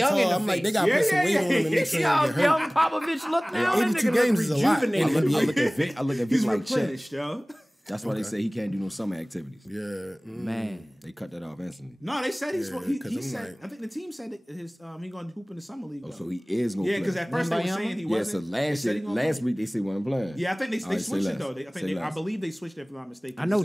tall. I'm like, they got to put some weight on him and make sure he get hurt. Young Popovich look now. That nigga games is a lot. I look at Vic. I look at Vic like Chet. That's why they say he can't do no summer activities. Yeah, mm. man. They cut that off instantly. No, they said he's. Yeah, he, he said. Like, I think the team said that his um he going to hoop in the summer league. Oh, so he is going. to Yeah, because at first they were saying he yeah, wasn't. Yeah, so last year, last play. week they said he wasn't playing. Yeah, I think they, they right, switched it though. They, I think they, I believe they switched it if I'm not mistaken. I know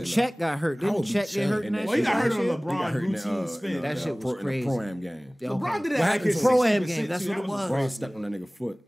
Chet got hurt. Didn't Chet get hurt? In that well, he got hurt on LeBron routine uh, spin. That shit was crazy. Pro am game. LeBron did that. Pro am game. That's what it was. LeBron stepped on that nigga foot.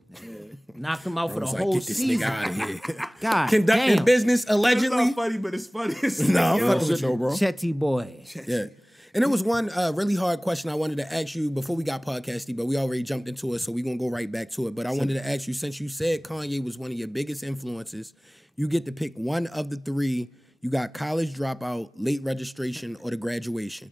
Knocked him out for the whole season. Get this nigga out of here. God, conducting business allegedly. It's not funny, but it's funny. No, I'm fuck with you, bro. Chetty boy. Chetty yeah. And it was one uh, really hard question I wanted to ask you before we got podcasty, but we already jumped into it, so we're gonna go right back to it. But I wanted to ask you since you said Kanye was one of your biggest influences, you get to pick one of the three. You got college dropout, late registration, or the graduation.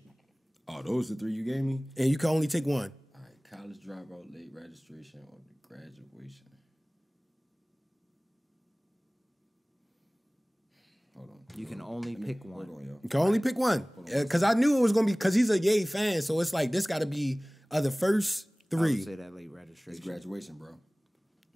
Oh, those are the three you gave me. And you can only take one. All right, college dropout, late You can only pick one. You can only pick one. Because I knew it was going to be, because he's a Yay fan, so it's like, this got to be uh, the first three. say that late registration. It's graduation, bro.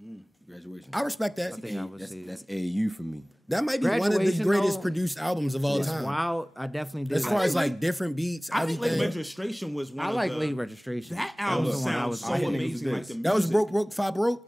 Mm. Graduation. I respect that. I think I that's, A U that's for me. That might be one of the greatest produced albums of all time. Wow, I definitely did. As far as like different beats, I think late registration was one. I like late registration. That album sounds so amazing. Like the that was broke, broke, five broke.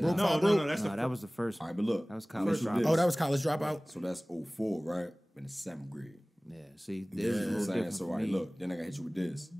Broke, No, no, no. That's No, the that was the first All one. right, but look. That was college dropout. Oh, that was college dropout. So that's 04, right? In the seventh grade. Yeah, see, You this know is what I'm saying? So, for all right, look. Then I got hit you with this.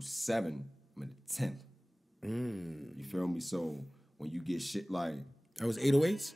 07, I'm in the 10th. Mm. You feel me? So when you get shit like, That was 808s.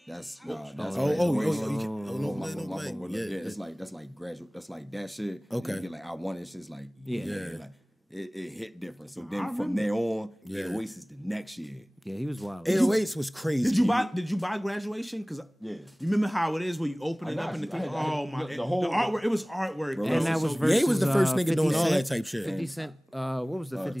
that's, nah, that's Oh, oh, oh, graduation. oh, you can- oh, no, my man, fault, no, my man. fault. Yeah, Yeah, yeah. it's like, that's like graduate, that's like that shit. And Okay. then You get like, I want it, shit's like, Yeah. Yeah. like, it, it hit different. So then from there on, Yeah. yeah. Oasis the next year. Yeah, he was wild. 808s was crazy. Did you buy? Did you buy graduation? Because Yeah. you remember how it is when you open it up and the you. Thing. had- I had- Oh my! the- whole- the artwork. It was artwork. Bro, It and that was good. versus, Yeah, he was the first uh, nigga 50 doing all that type shit. 50 Cent, uh, what was the Uh, 50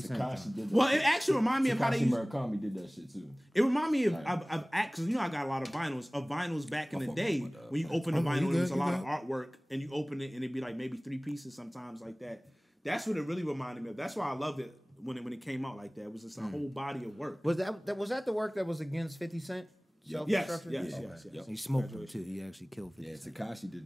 Cent? Takashi song? Well, it actually reminded me of how they. Takashi Used, Murakami did that shit too. it reminded me of of, of because you know I got a lot of vinyls of vinyls back in the day when you open the vinyl and good, there was a lot of artwork and you open it and it'd be like maybe three pieces sometimes like that. That's what it really reminded me of. That's why I loved it when it when it came out like that. It was just a hmm. whole body of work. Was that, that was that the work that was against 50 Cent? Yes, Yes, Self-destruction? yes, Yeah. yes, yes. Yep. He smoked him too. He actually killed 50 Yeah, Cent. Takashi did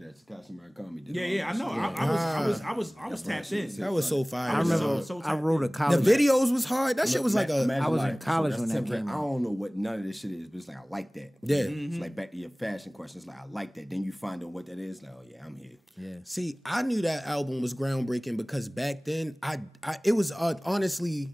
that. Takashi Murakami did Yeah, yeah, I know. shit. I, I was, I was, I was, I was tapped in. That was so fire. I remember so- so I wrote a college. the videos was hard. That shit was like a. Imagine I was in college that's when that 10th grade. came I don't know what none of this shit is, but it's like I like that. Yeah. It's like back to your fashion question. It's like I like that. Then you find out what that is. Like, oh yeah, I'm here. Yeah. See, I knew that album was groundbreaking because back then, I, I it was uh, honestly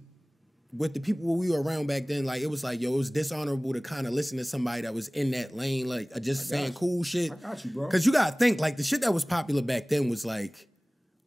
with the people we were around back then. Like it was like, yo, it was dishonorable to kind of listen to somebody that was in that lane, like uh, just saying you. cool shit. I got you, bro. Because you gotta think, like the shit that was popular back then was like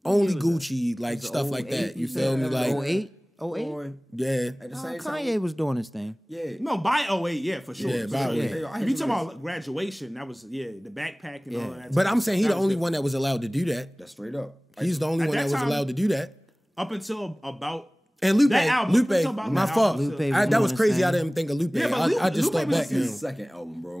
only Gucci, like stuff like that. You feel me? Like, 08? 08? Yeah. at the Uh, same Kanye time, was doing his thing. yeah. No, by 08, yeah, for sure. Yeah, by sure. 08. Hey, yo, I If you you talking about graduation, that was yeah, the backpack and all Yeah. of that. But I'm saying he stuff. the only was one that was allowed to do that. That's straight up. He's the only At one that that was allowed to do that. up until about And Lupe, That album, Lupe, about my that fault. Lupe I, that was his crazy. I didn't think of Lupe. Yeah, but I, Lupe- I just Lupe thought was back. his man. second album, bro.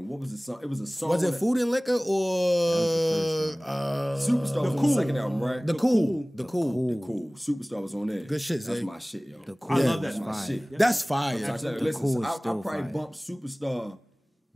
What was the song? It was a song. Was it that- Food and Liquor or uh, Superstar was The on Cool. the second album, right? the Cool? The Cool. The cool. Superstar was on there. Good shit, That's Zay. my shit, yo. The I cool love that That's my fire. shit. That's I'm fire. trying to The listen, Cool is I, I probably fire. bump Superstar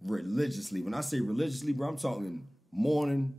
religiously. When I say religiously, bro, I'm talking morning,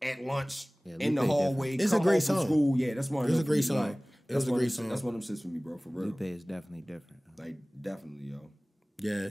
at lunch, Yeah, in the hallway. It's a great song. School. Yeah, that's one. of It a great song. Like, It was that's a one great of them- song. That's one of them shits for me, bro. For real. Lupe is definitely different. Like definitely, yo. Yeah.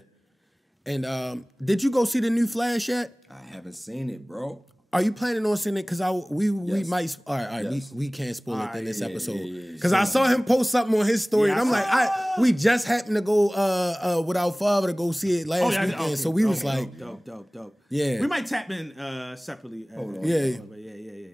And um, did you go see the new Flash yet? I haven't seen it, bro. Are you planning on seeing it? Cause I we we Yes. might. All right, all right. Yes. We, we can't spoil it in this yeah, yeah, episode. yeah, yeah, Cause I saw him post something on his story, Yeah, and I'm I like, I we just happened to go uh uh without father to go see it last Oh, yeah, weekend. okay, so we was okay, like, dope, dope, dope. Yeah. we might tap in uh, separately. uh, Hold. Yeah. yeah, yeah, yeah.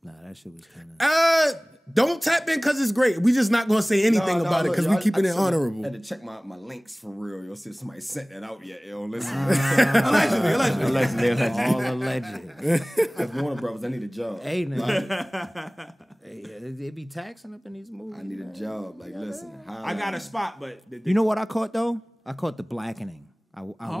Nah, that shit was kind of. uh, don't tap in because it's great. We just not gonna say anything Nah, nah, about it because we I- keeping I it just had honorable. had to check my, my links for real. Yo, see if somebody sent that out yet. Yo, listen. Allegedly, allegedly. allegedly, allegedly. All alleged. That's Warner Brothers. I need a job. hey, now. Like, hey, they be taxing up in these movies. I need a job. Like, listen. I got a spot, but the, the, You know what I caught though? I caught the blackening. I, I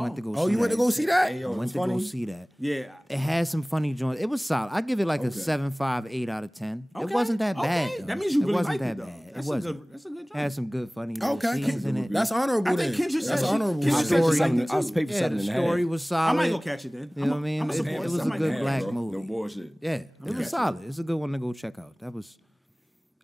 went to oh. go. See that. Oh, see you went to go see that? Hey, I went to funny. go see that. yeah. It had some funny joints. It was solid. I give it like a seven, five, eight out of ten. It wasn't that bad. though. That means you it really wasn't liked that it, though. bad. That's it wasn't. good- that's a good job. Had some good funny Okay, scenes in it. that's honorable. I think Kendra said That's honorable. Kendra I said paid for she seven. liked it I was paid for Yeah, seven the story half. was I might go catch it then. You know what I mean? It- support it it. was a good black movie. No bullshit. Yeah, it was solid. It's a good one to go check out. That was,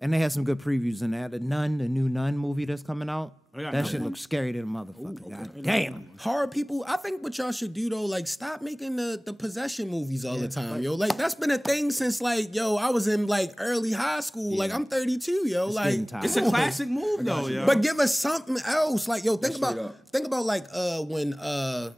and they had some good previews in that. The Nun, the new Nun movie that's coming out. Oh, that Nun shit one? looks scary to the motherfucker. God damn. horror people, I think what y'all should do though, like stop making the the possession movies all the time, yo. Like that's been a thing since like yo, I was in like early high school. Like I'm 32, yo. getting like. It's a classic move though, yo. But give us something else. Like yo, think Straight about up. think about like uh when uh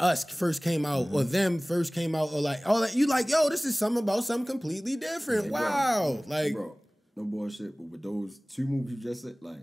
us first came out Mm-hmm. or them first came out or like all that you like yo this is something about something completely different Hey, bro. wow like bro, no bullshit. But with those two movies you just said, like,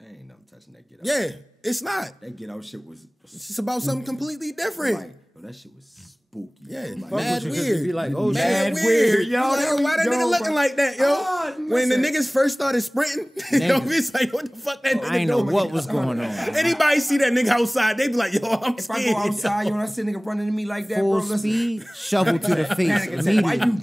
I ain't nothing touching that Get Out. yeah it's not That Get Out shit was, was it's just about something mm-hmm. completely different like, yo, that shit was spooky. Yeah, Like, mad with you 'cause weird. you be like, oh, mad shit. weird. Yo, Yo, that- why that yo, nigga looking like that, yo? Ah, when the niggas first started sprinting, yo, it's like, what the fuck that nigga I ain't know doing? what was going on. Anybody see that nigga outside, they be like, yo, I'm If scared. I go outside, you know, I see a nigga running at me like that, Full bro. Listen, speed, shovel to the face panic. Why you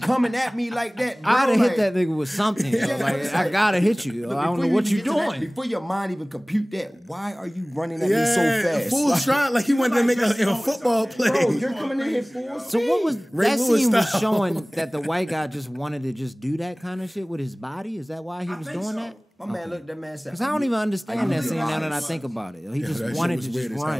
coming at me like that? Bro? I'd have Like, hit that nigga with something. yo. Like I gotta hit you. yo. I don't know what you get to that- doing. before your mind even compute that, why are you running at me so fast? full Like, stride, like he wanted to make a, a football play. Bro, you're coming in here full So what was Ray that Lewis scene was style. showing that the white guy just wanted to just do that kind of shit with his body? Is that why he I was think doing so. that? My man, look, that man said. Because I don't even understand that scene now that I think about it. He that just shit wanted was to weird just as hell,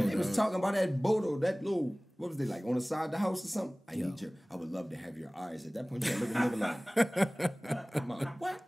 run. They was talking about that Bodo, that little, what was they like, on the side of the house or something? I need your, I would love to have your eyes. At that point, you look at the nigga like, I'm like, what?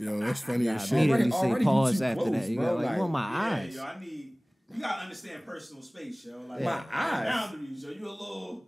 Yo, that's funny I as shit. immediately Already- say already you pause too after close, that. You bro, got like, like- you want my Yeah, eyes? yo, I need. You gotta understand personal space, yo. Like My eyes. boundaries, yo. You a little.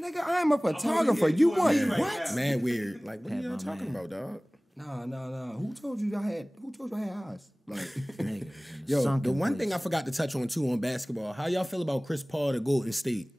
Nigga, I am a I'm over photographer. You doing want right what? now. Man, weird. Like, what are y'all talking man. about, dog? Nah, nah, nah. Who told you I had? Who told you I had eyes? Like, Niggas in the Yo, the one place. thing I forgot to touch on too on basketball, how y'all feel about Chris Paul to Golden State?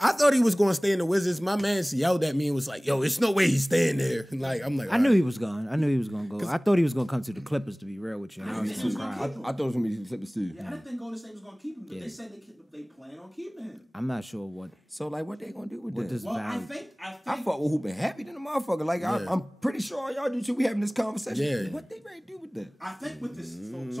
I thought he was going to stay in the Wizards. My man yelled at me and was like, "Yo, it's no way he's staying there." Like, I'm like, I knew he was gone. I knew he was gonna go. I thought he was gonna come to the Clippers. To be real with you, and I was He gonna was gonna I, keep him. I thought it was gonna be Clippers too. Yeah, I didn't think Golden State was gonna keep him, but Yeah. they said they keep, they plan on keeping him. I'm not sure what So like, what they gonna do with what that? does Well, I value. think I think I fuck with hooping happy than a motherfucker. Like I, Yeah. I'm pretty sure all y'all do too. We having this conversation. Yeah. What they ready to do with that? I think with this. So,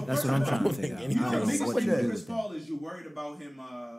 so That's what I'm of trying to figure out. I You don't The biggest with thing you that. with Chris. Paul is you worried about him uh,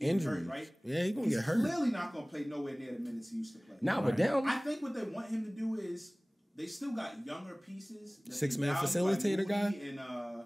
getting injury, hurt, right? Yeah, he gonna He's get hurt. clearly not gonna play nowhere near the minutes he used to play. Nah, but down. I think what they want him to do is they still got younger pieces. Six man facilitator guy? And uh,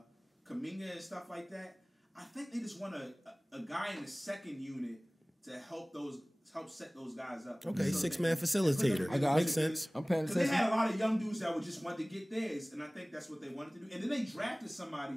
Kuminga and stuff like that. I think they just want a, a, a guy in the second unit to help those help set those guys up. Okay, So six they- man facilitator. I got Makes it. sense. I'm paying Because they had a lot of young dudes that would just want to get theirs, and I think that's what they wanted to do. And then they drafted somebody.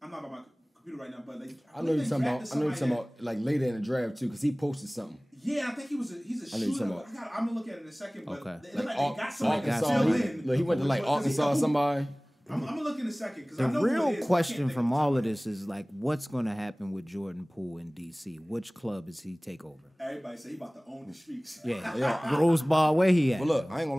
I'm not on my computer right now, but they. I know you're talking about. I know you're talking about like later in the draft too, because he posted something. Yeah, I think he was a he's a I know shooter. I got, I'm gonna look at it in a second, but Okay. they, Like like Ar- they got somebody to Arkansas. fill He, in. look, he went to like Arkansas. got- Somebody. I'm, I'm gonna look in a second because The I know real is, but I question from all of this is like, what's going to happen with Jordan Poole in DC? Which club does he take over? Everybody say he about to own the streets. Yeah, Yeah. Rose Bar, where he at? But look, I ain't gonna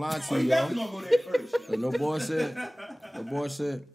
lie Oh, to he you, y'all. definitely gonna go there first. Like, no said. No bullshit.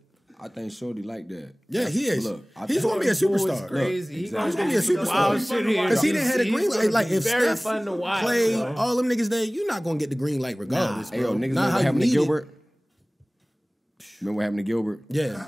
I think Shorty like that. Yeah, he is. Look, He's gonna be a Jordan Poole is superstar. crazy. He Look, gonna He's gonna be a superstar. Wild. Because he didn't have a green light. Like if very Steph, fun to watch, Klay, bro. all them niggas there, you're not gonna get the green light regardless. Hey yo, bro. niggas Not remember how what you happened to need it. Gilbert? Remember what happened to Gilbert? Yeah,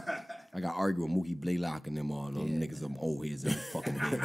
I got arguing with Mookie Blaylock and them all them niggas, them old heads in the fucking head.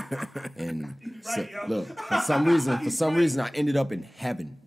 And so, Right, look, for some reason, for some reason, I ended up in heaven.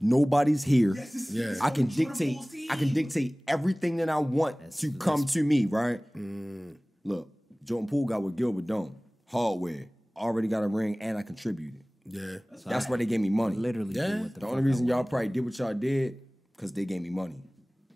Nobody's here. Yes, this Yeah. this I can dictate. Poole's I can dictate everything that I want to come to me. Right. Mm. Look, Jordan Poole got what Gilbert don't. Hardware. Already got a ring, and I contributed. yeah. That's why they gave me money. Literally, Yeah. what the, The only reason y'all probably did what y'all did, cause they gave me money.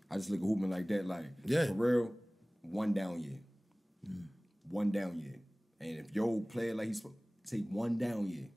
I just look at hooping like that, like Yeah. for real, one down year, mm. one down year, and if yo play like he's supposed take one down year,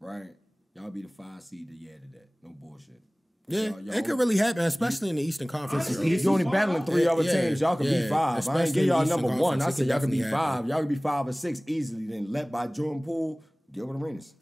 right? Y'all be the five seed the year to that. No bullshit. Yeah, Y'all- y'all it could really happen, especially in the Eastern Conference. Honestly, You only battling three Yeah, other yeah, teams. Y'all could yeah, be five. I especially ain't give in y'all the Eastern number one. I it said y'all could be definitely five. Y'all could be five or six easily. Then led by Jordan Poole, Gilbert Arenas,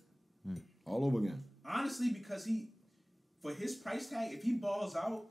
Hmm. all over again. Honestly, because he, for his price tag, if he balls out,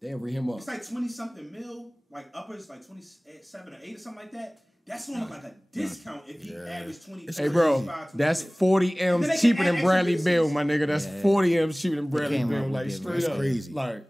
They'll re him up. it's like twenty something mil, like uppers, like twenty seven or eight or something like that. That's on like a discount if he averaged twenty. Hey, bro, 25, that's 40 And M's cheaper than Bradley extra Beal, my nigga. That's Yeah. 40 M's cheaper than Bradley came Beal. Like, with straight That's up. crazy. Like,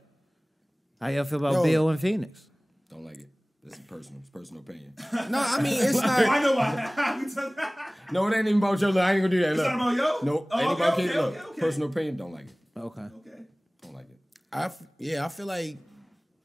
How y'all feel about Yo. Beal in Phoenix? don't like it. This is personal. It's personal opinion. No, I mean it's Oh, I not. know why. We took that. no, it ain't even about your look. I ain't gonna do that. It's Look. not about yo? No, Oh, ain't okay, about okay, kid. Look, okay, okay. personal opinion, don't like it. Okay. Okay. Don't like it. I f- yeah, I feel like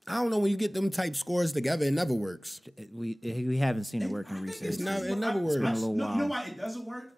I don't know when you get them type scores together, it never works. We we haven't seen it work in recent. It's not- it never works. been a little no, You know why it doesn't work?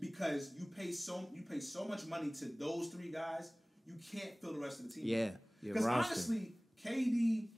Because you pay so you pay so much money to those three guys, you can't fill the rest of the team. Yeah, your Because honestly, KD,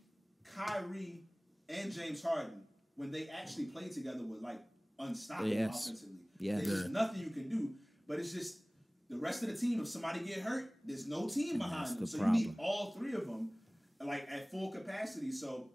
Kyrie, and James Harden, when they actually played together, were like unstoppable Yes. offensively. Yes. There's Yeah. nothing you can do. But it's just the rest of the team. If somebody get hurt, there's no team behind them. the So you need all three of them, like at full capacity. So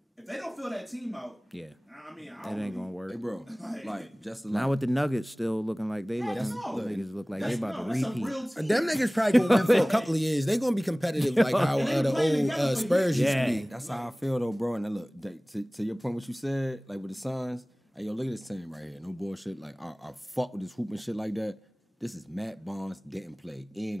If they don't fill that team out, Yeah, I mean, I that don't ain't gonna work. Hey, bro, Like- like just to Now like, with the Nuggets still looking like they looking, That's them no. niggas look like That's, they about no, to that's a repeat. real. Them niggas probably gonna win for a couple of years. They gonna be competitive like how uh, the old uh, Spurs used to be. That's how I feel though, bro. And then look, they- to, to your point, what you said, like with the Suns, hey yo, look at this team right here. No bullshit. Like I, I fuck with this hooping shit like that. This is Matt Barnes didn't play. Ian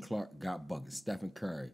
Clark got buckets. Stephen Curry,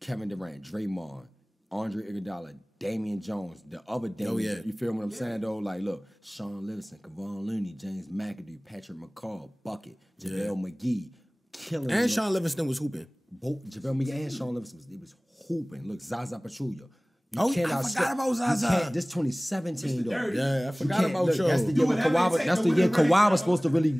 Kevin Durant, Draymond, Andre Iguodala, Damian Jones, the other oh, Damian. Oh, yeah. You feel what I'm saying though? Like look, Sean Livingston, Kevon Looney, James McAdoo, Patrick McCaw, Bucket, JaVale McGee, killing. And. Sean Livingston was hooping. Both JaVale McGee and Sean Livingston was, they was hooping. Look, Zaza Pachulia. You Oh, I forgot skip- about Zaza. This 2017 though. Yeah, I forgot can't- about look, you. That's the year Do when whatever it Kawhi. That's the year the Kawhi was supposed to really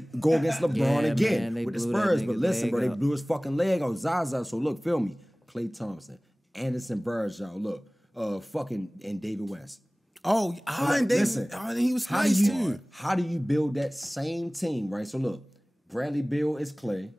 go against LeBron Yeah, again man, with the Spurs. But listen, leg bro, they blew his fucking leg on Zaza. So look, feel me. Klay Thompson, Anderson Varejão, look, uh, fucking and David West. Oh, oh Like, and they, listen, oh, and he was how do nice you, too. How do you build that same team, right? So look, Bradley Beal is Klay,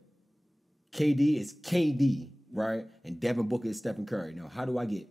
KD is KD, right? And Devin Booker is Stephen Curry. Now, how do I get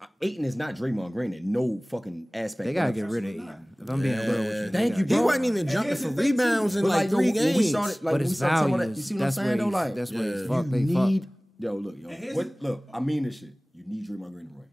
uh, Ayton is not Draymond Green in no fucking aspect. They gotta get rid of Ayton. If I'm being real with you, Thank you, gotta- He bro. wasn't even jumping for thing, rebounds in like like, yo, three when games. we started, like, But it's we started talking about that, you see what I'm That's saying though? Like, that's where he's you fucked. They fucked. need, yo, look, yo, And here's what, the- look, I mean this shit. You need Draymond Green to win.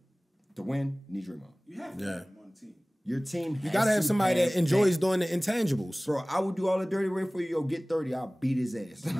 To win, you need Draymond. You have to Yeah. have him on the team. Your team, you gotta have somebody that enjoys doing the intangibles. Bro, I would do all the dirty work for you. Yo, get 30, I'll beat his ass. you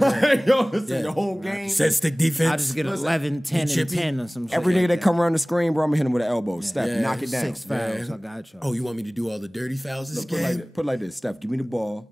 know what The whole game. Set stick defense. I just get Listen, 11, 10, and chippy. 10 or some shit. Every like that come around the screen, bro, I'm gonna hit him with an elbow. Steph, Yeah. knock it down. Six fouls. Yeah. I got you. oh, you want me to do all the dirty fouls this Look, put, it like, game? this, put it like this. Steph, give me the ball,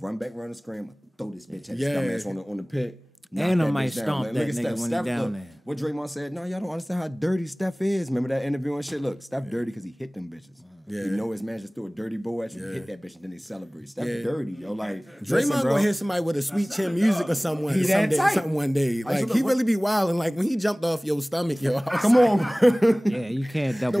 run back around the screen, I throw this bitch at Yeah. yeah. dumbass on the on the pick. Knock And I that might bitch down. stomp that nigga Steph. when he Steph, down look, there. What Draymond said, no, y'all don't understand how dirty Steph is. Remember that interview and shit? Look, Steph dirty because he hit them bitches. Yeah. You know his man just threw a dirty bow at you, Yeah. hit that bitch, and then they celebrate. Steph Yeah. dirty, yo. Like, Draymond listen, bro. gonna hit somebody with a sweet chin music or someone He that someday, tight. something one day. Like look, he really be wild and like when he jumped off your stomach, yo. Come like, on. Yeah, you can't double.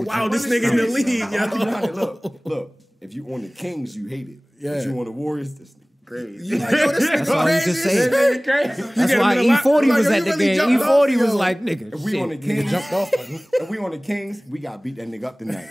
The jump. wildest nigga in the league, I keep it yo. honest. Look, look. If you on the Kings, you hate it. Yeah. If you on the Warriors, this nigga crazy. You like, yo, this nigga That's all crazy. can say. This crazy. You That's why him in a lot- E40 like, was yo, at you the really game. E40 was yo. like, nigga, If we shit. on the Kings, jumped if we on the Kings, we got beat that nigga up tonight.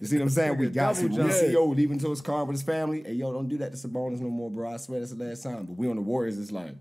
You see what I'm saying? We got to. double When we see yo leaving to his car with his family, hey yo, don't do that to Sabonis no more, bro. I swear that's the last time. But we on the Warriors, it's like,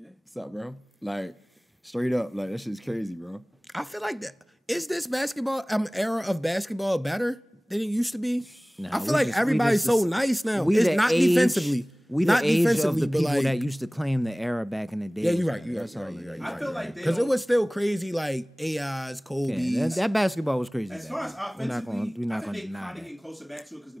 what's up, bro? Like, straight up, like that shit's crazy, bro. I feel like that. Is this basketball um, era of basketball better than it used to be? Nah, I feel like just- everybody's just- so nice now. It's not age- defensively. We the not age defensively, of the people like that used to claim the era back in the day. yeah, you're right. You're right. That's You're all right. you You're right. I feel like they because it was still crazy. Like AI's, Kobe's. Yeah, that, that basketball was crazy. As back far as then. we're offensively, not going. We're I not think going to they deny kind of that. getting closer back to it because the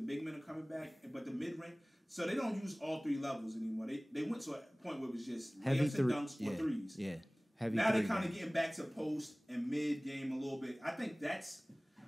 big men are coming back, but the mid range, so they don't use all three levels anymore. They they went to a point where it was just Heavy layups and three. dunks Yeah, or threes. yeah. Heavy Now three. they're kind of getting back to post and mid game a little bit. I think that's.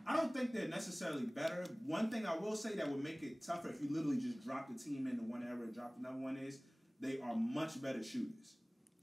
I don't think they're necessarily better. One thing I will say that would make it tougher if you literally just drop the team into one era and drop another one is they are much better shooters.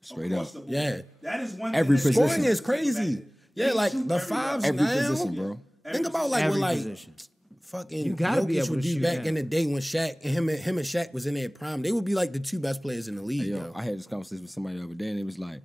Straight up. Yeah. that is one. Every thing that position. Scoring is crazy. They Yeah, like the fives level. Every now. position, bro. Every Think about like Every when like position. fucking You gotta be able would to do shoot back now. in the day when Shaq and him and him and Shaq was in their prime. They would be like the two best players in the league. Hey, yo, yo. I had this conversation with somebody the other day, and it was like,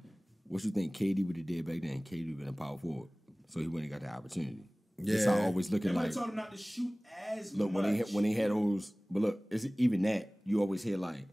"What you think KD would have did back then? KD would have been a power forward, so he wouldn't have got the opportunity." That's how I Yeah. always look They at like, have told him not to shoot as look much. when he had, when he had those, but look, it's even that you always hear like,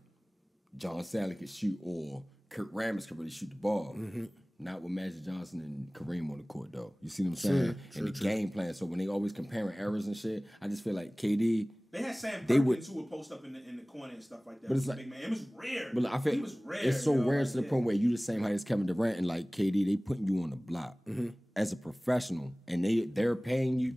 John Salley could shoot or Kurt Rambis could really shoot the ball. Mm-hmm. Not with Magic Johnson and Kareem on the court though. You see what I'm saying? and the game plan. So when they always comparing errors and shit, I just feel like KD. They had Sam They Perkins would- who would post up in the in the corner and stuff like that. But it's like- big man. It was rare. But I feel he was rare. it's so yo, rare like, to the yeah. point where you the same height as Kevin Durant and like KD, they putting you on the block Mm-hmm. as a professional, and they they're paying you,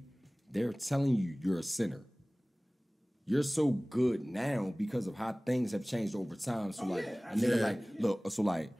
they're telling you you're a center. You're so good now because of how things have changed over time. So like yeah, a nigga yeah. like look, so like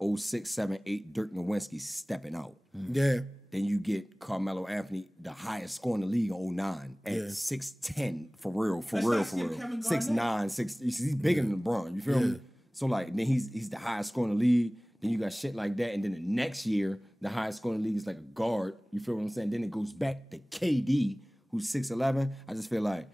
06, 7, 8, Dirk Nowitzki stepping out. Mm-hmm. yeah. Then you get Carmelo Anthony, the highest score in the league in 09 at Yeah. 6'10 for real, for Let's real, for real. Kevin Garnett. 6'9, 6 he's bigger than LeBron, you feel me? So like then he's he's the highest score in the league. Then you got shit like that, and then the next year, the highest score in the league is like a guard. You feel what I'm saying? Then it goes back to KD, who's 6'11. I just feel like,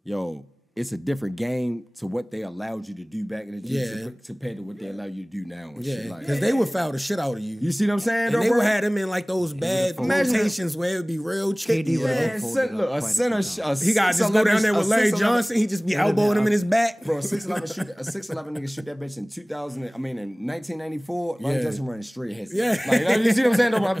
yo, it's a different game to what they allowed you to do back in the day Yeah. compared to what they allow you to do now. And Yeah, shit like because they would foul the shit out of you. You see what I'm saying? and though, they bro? would have him in like those bad Imagine- rotations where it would be real tricky. KD Yeah, been folded cent- up look, a quite a few center, times. a He got to just go down there with Larry Johnson. He just be elbowing him in his back. Bro, a six eleven shoot a six eleven nigga shoot that bitch in two thousand. I mean, in nineteen ninety four, Larry Yeah. Johnson running straight heads. Yeah. like you see what I'm saying? Though, I'm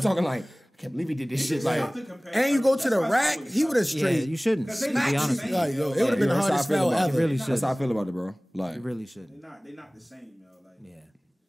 talking like, I can't believe he did this shit. Like, Tough to compare. And you go to the rack, he would have Tough. Yeah, straight. you shouldn't. Because To be honest, with you. Like, yo, it would have been the that's I hardest feel foul about it. ever. really that's how I feel about it, bro. Like, you really They shouldn't. not. They not the same, yo. Like, Yeah.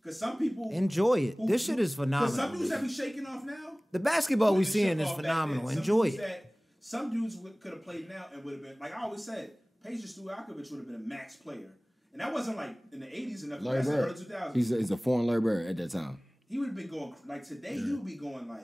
because some people Enjoy it. who- This shit is phenomenal. some dudes that be shaking off now. The basketball we seeing is phenomenal. Enjoy it. some dudes could have played now and would have been like I always said. Peja Stojakovic would have been a max player, and that wasn't like in the '80s and the Larry early Bird, 2000s. he's a, he's a foreign Larry Bird at that time. he would have been going like today. He would be going like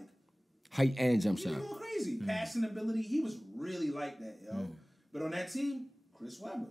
Height and jump he shot. was going crazy. Hmm. Passing ability, he was really like that, yo. Hmm. But on that team, Chris Webber.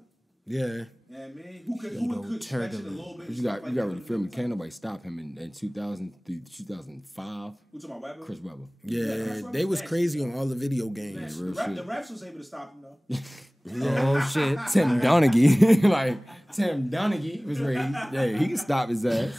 Yeah. Yeah, man, who could who could stretch it a little bit? But you stuff got like you got that to with feel me. Can't nobody stop him in, in 2000 through 2005. Who talking about Webber? Chris Webber. Yeah, they was crazy on all the video games. The, real ref, the refs was able to stop him though. Oh shit. Tim Donaghy, like Tim Donaghy was ready. Yeah, he can stop his ass.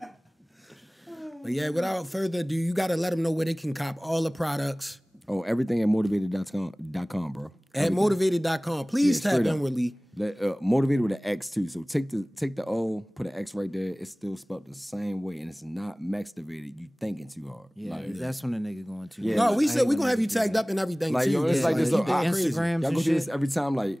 But yeah, without further ado, you got to let them know where they can cop all the products Oh, everything at motivated.com, dot com, bro. at Everything. motivated.com. Please Yeah, tap straight up. inwardly. Let, uh, motivated with an X too. So take the take the O, put an X right there. It's still spelled the same way, and it's not maxtivated. You thinking too hard. Yeah, like, that's when the nigga going too. Yeah. No, we ain't said we gonna gonna have you tagged up and everything like too. yo, it's Yeah, like this. keep Look, it I, crazy. Y'all go through this every time. Like,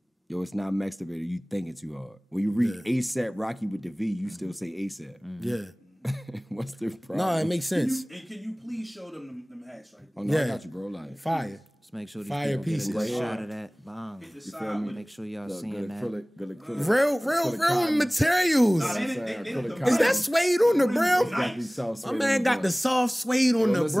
yo, it's not maxtivated. You thinking too hard. When you read ASAP Rocky with the V, you still say ASAP. Yeah. What's the problem? No, it makes Can you, sense. and can you please show them them, them hats right Oh no, Yeah. I got you, bro. Like, Fire. Let's make sure these Fire people get a pieces. good shot here. of that bomb. You feel me? Make sure y'all good, seeing good that. acrylic, good acrylic. Real, real, Acrylic real cotton. materials. Nah, they, they, they, they, Is that suede on the brim brim? is Got nice. My man got the the soft suede on Yo, the listen,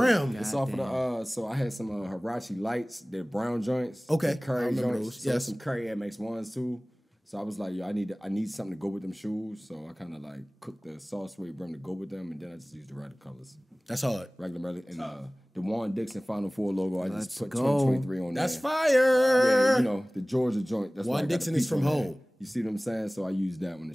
brim. It's off of the uh so I had some uh Huarache lights, they're brown joints. Okay, curry joints. those, yes. some curry MX ones too. So I was like, yo, I need I need something to go with them shoes. So I kind of like cooked the sauce suede brim to go with them, and then I just used the regular colors, That's hard. regular regular, and uh the Warren Dixon Final Four logo. I Let's just put go. 2023 on That's there. fire. Yeah, you know the Georgia joint. That's Warren I got the Dixon is from on there. home. You see what I'm saying? So I used that one. The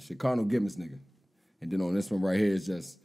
Chicano Gibbons nigga. And then on this one right here is just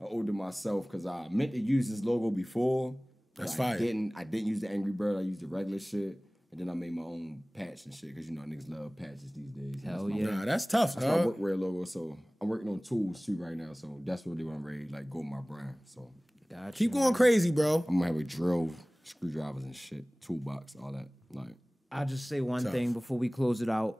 I owed to myself because I meant to use this logo before. That's I fire. Didn't I didn't use the Angry Bird. I used the regular shit. And then I made my own patch and shit because you know niggas love patches these days. And Hell that's yeah. Nah, that's tough, That's my dog. workwear logo. So I'm working on tools too right now. So that's really what I'm ready to like go with my brand. So Gotcha. Keep going crazy, bro. I'm gonna have a drill, screwdrivers and shit, toolbox, all that. Like I'll just say one Tough. thing before we close it out.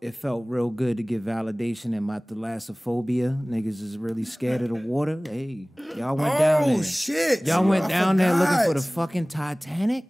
It felt real good to get validation in my thalassophobia. Niggas is really scared of the water. Hey, y'all went down Oh shit! Y'all went I down there looking for the fucking Titanic.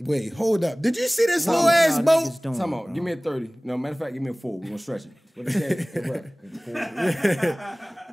Wait, hold up. Did you see this Time little out, ass Y'all boat? niggas don't, Time bro. Give me a 30. No, matter of fact, give me a four. We're gonna stretch it. What is that?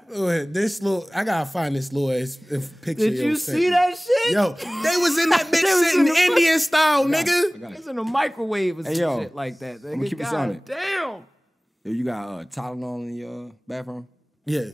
Go ahead. This little, I gotta find this little ass uh, picture. Did yo you sent see me. that shit? Yo, they was in that bitch They was sitting in the- Indian style, I nigga. got it. It's in a microwave or some Hey, yo, shit like that. I'ma nigga. keep it God on it. Damn. Yo, you got uh, Tylenol in your bathroom? Yeah,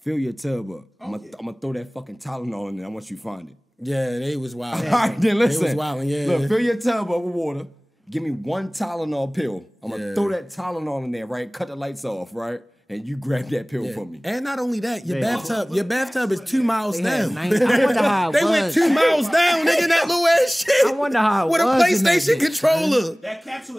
Fill your tub up. I'm gonna I'm throw that fucking Tylenol in there. I want you to find it. Yeah, they was wild. All right, then They listen. was wildin', yeah. Look, fill your tub up with water. Give me one Tylenol pill. I'm gonna Yeah. throw that Tylenol in there, right? Cut the lights off, right? And you grab that pill Yeah. for me. And not only that, your Yeah. bathtub, your bathtub is two miles They down. nine- I wonder how it they went two miles down, nigga. That little ass shit. I wonder how it with a was in that PlayStation controller. That capsule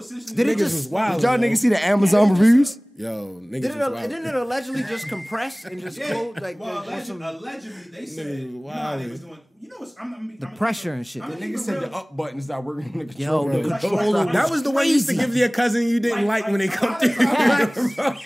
essentially. Did it just- was wild. Did y'all niggas see the Amazon reviews? Yo, niggas Did was it, wild. didn't it allegedly just compress and just close like well, there allegedly, some allegedly, they said Niggas you know was how they was doing. You know, what's, I'm, I'm, the I'm, pressure and shit. The gonna keep niggas said the up button start working on the Yo, controller. the controller. that was the way you used to give to your cousin you didn't like, when they come to you.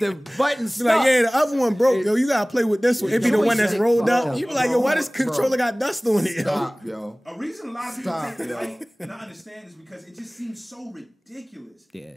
The button Be stuck. like, yeah, the other one broke. Yo, you gotta play with this one. It be the one that's rolled up. You be like, yo, why this controller got dust on it? Yo? Stop, yo. A reason a lot of people Stop, take the yo. fight and I understand is because it just seems so ridiculous Yeah.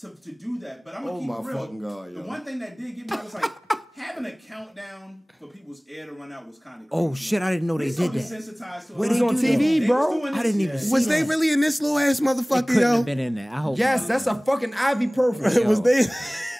to, to do that. But I'm gonna Oh keep my it real. fucking God, the one thing that did get me was like having a countdown for people's air to run out was kind of. Oh shit, I didn't know they did that. Desensitized to Where they on do that? TV, bro. I didn't even see Was they really in this little ass It motherfucker, couldn't yo? have been in there. I hope. Yes, not. that's a fucking Ivy ibuprofen. Was they?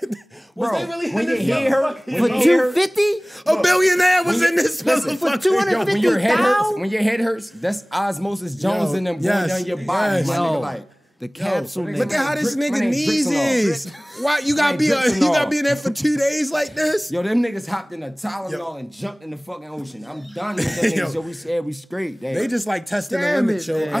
Bro, they really when you hear her hair hurt, motherfucker? for when your hair- two fifty. A billionaire was when in this listen, motherfucker. for 250 Yo, when your head hurts, when your head hurts, that's osmosis Jones Yo, in them going yes, down your body, yes. my Yo. nigga. Like The capsule. Yo. Look at how this Brick- nigga knees Bricks and all. is. Why you gotta be a, you gotta be in there for two days like this? Yo, them niggas hopped in a Tylenol Yo. and jumped in the fucking ocean. I'm done with them Yo. niggas. Yo, we scared, we straight. Damn. They just like testing the Damn limit, it, yo. I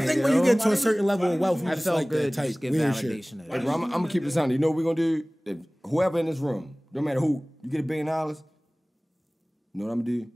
man, think when you get to a certain level of wealth, you I just felt like that good to type just get weird shit. validation of Hey, that. bro, I'm, I'm gonna keep this on. You know what we gonna do? If whoever in this room, no matter who, you get a billion dollars. You know what I'm gonna do?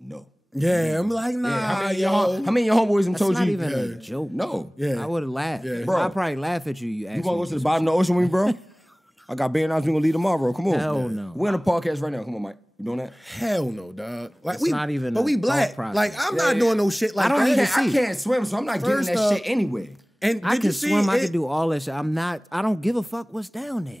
No. Yeah, I'm like, Yeah, nah, how, many of your, hom- yo. how many of your homeboys them That's told not you? even a joke. No. Yeah. I would have laughed. Yeah. Bro. I'd probably laugh at you. You You asked wanna go to the bottom of the ocean with me, bro? I got billion dollars. We gonna leave tomorrow. Bro. Come on. Hell no. We're on a podcast right now. Come on, Mike. You doing that? Hell no, dog. Like It's we, not even but a we black. process. Like I'm Yeah, not yeah. doing no shit like I don't that. even I can't, see. I can't swim, so I'm not First getting that up- shit anyway. And I can you see swim. I can do all that shit. I'm not. I don't give a fuck what's down there.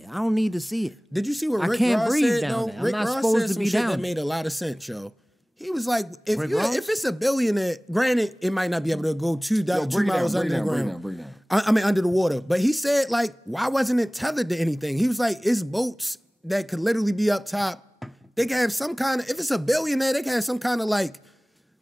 I don't need to see it. Did you see what I Rick can't Ross breathe said? down though? there. I'm Rick not Ross supposed said to be shit down that made a lot of sense, yo. He was like, if Rick you Ross? if it's a billionaire, granted, it might not be able to go two, Yo, two break it down, miles down, underground. down, down. I, I mean, under the water. But he said, like, why wasn't it tethered to anything? He was like, it's boats that could literally be up top. They can have some kind of, if it's a billionaire, they can have some kind of like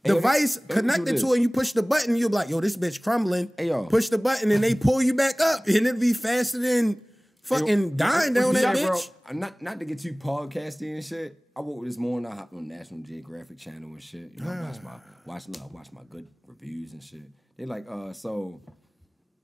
Hey, device let me- let me connected to it, and you push the button, you'll be like, yo, this bitch crumbling. Hey, yo. Push the button, and they pull you back up, and it'll be faster than fucking dying down that bro? bitch. I'm Not not to get too podcasty and shit. I woke this morning. I hopped on National Geographic channel and shit. You know, I watch my watch look, I watch my good reviews and shit. They like uh so.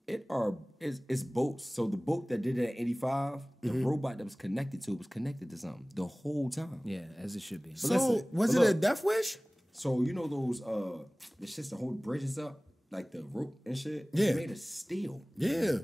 It are it's, it's boats. So the boat that did it at 85, the Mm-hmm. robot that was connected to it was connected to something the whole time. Yeah, as it should be. So was it a death wish? So you know those uh the shits to hold bridges up, like the rope and shit. Yeah. It's made of steel. Yeah.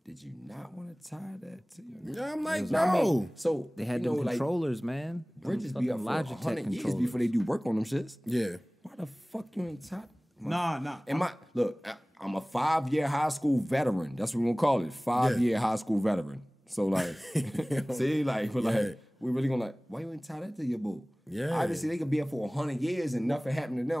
Did you not want to tie that to your? Yeah, I'm like, No, I mean, no. so They had you know, them like, controllers, man. bridges Them be up fucking for a Logitech hundred years before they do work on them shits. Yeah. Why the fuck you ain't tied? Nah, nah. Am I look? I, I'm a five year high school veteran. That's what we're gonna call it. Five year high school veteran. So like, see, like, we're Yeah. like, we really gonna like, why you ain't tie that to your boat? Yeah. Obviously, they could be up for hundred years and nothing happened to them.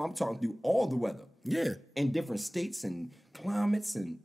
I'm talking through all the weather Yeah. in different states and climates and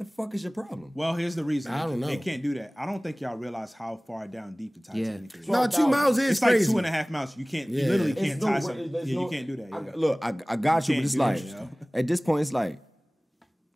the fuck is your problem? Well, here's the reason. I don't know. They can't do that. I don't think y'all realize how far down deep the Titanic is. No, Twelve two thousand. miles is It's like two and a half miles. You can't. Yeah. You literally It's can't no tie something. there's Yeah, no- you can't do that. I- look, I, I got you, can't but it's do that, like you know? at this point, it's like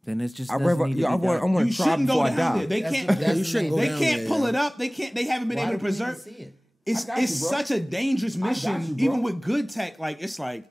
Then it's just. I doesn't rather, need to yeah, I be want, I done. want to try shouldn't go before I die. there. They That's can't. that's you shouldn't main go They can't there, pull it up. They can't. They haven't been Why able to do we even preserve. it? It's it's you, such a dangerous mission, you, even with good tech. Like it's like,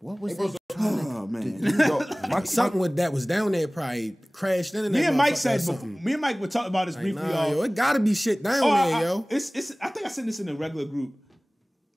What was that? oh man. Yo, my, Something with that was down there probably crashed that. Me and Mike said. something. Me and Mike were talking about this Like, briefly. nah, yo, it gotta be shit down Oh, there, I- yo. It's it's. I think I sent this in a regular group.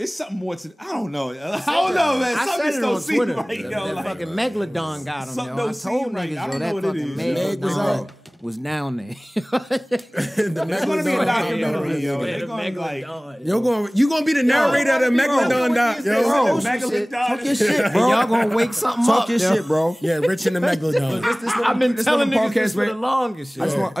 It's something more to. I don't know. I don't know, man. I Something said it don't on seem Twitter. right, yo. that Like, fucking megalodon got him, Something yo. I don't seem told right. niggas, I yo, don't that know what it fucking is. Meg was megalodon out. was down there. the It's gonna be a Megalodon documentary, yo. documentary. They're gonna like. Yo, going, you gonna be the narrator of the Megalodon doc, yo. Bro, Megalodon. talk your shit, bro. Y'all gonna wake something up. Talk your yo. shit, bro. Yeah, Rich and the Megalodon. I've been this telling little niggas this podcast, for the right? longest. I just yo. want, I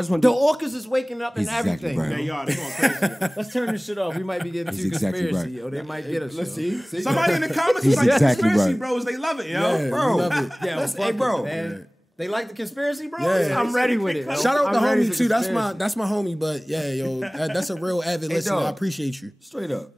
just want The to. orcas is waking up and exactly everything. right. They are. They're going crazy. Let's turn this shit off. We might be getting He's too exactly conspiracy. right. Yo, they might get us. Let's see. see? Somebody in the comments is like, exactly conspiracy right. bros, they love it, yo. Yeah, Bro. love it. Yeah, Let's- hey, bro. man. They like the conspiracy, bro. Yeah. I'm ready with it. Shout out I'm to ready homie for too. That's my that's my homie. But yeah, yo, that, that's a real avid Hey, listener. dog. I appreciate you. Straight up.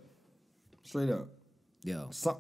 Straight up. Yo, Some,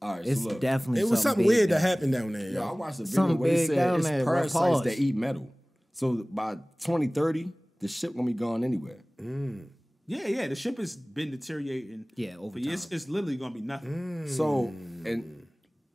all right, it's so look. definitely It was something big weird that happened down there, Yo, I yo. watched the video Something where he said down it's there, bro. parasites that eat metal. So by 2030, the ship gonna be gone anywhere. Mm. Yeah, yeah. The ship has been deteriorating. Yeah, over for time. It's literally gonna be nothing. So and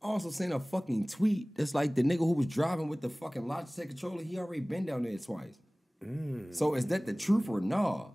also seen a fucking tweet It's like the nigga who was driving with the fucking Logitech controller. He already been down there twice. So is that the truth or nah?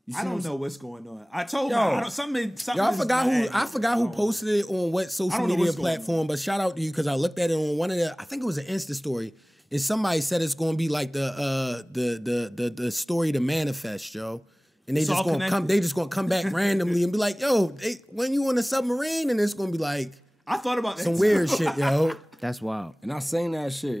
You I don't what know what's going on. I told Yo. you. I don't, something. something Y'all is forgot who I forgot who posted it on what social media what's going on. platform, but shout out to you because I looked at it on one of the I think it was an Insta story. And somebody said it's gonna be like the uh the the the the story to manifest, yo. And they It's just gonna connected. come they just gonna come back randomly and be like, yo, they, when you on a submarine and it's gonna be like I thought about that some too. weird shit, yo. That's wild. And I seen that shit,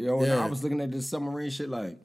yo. And I was looking at this submarine shit like,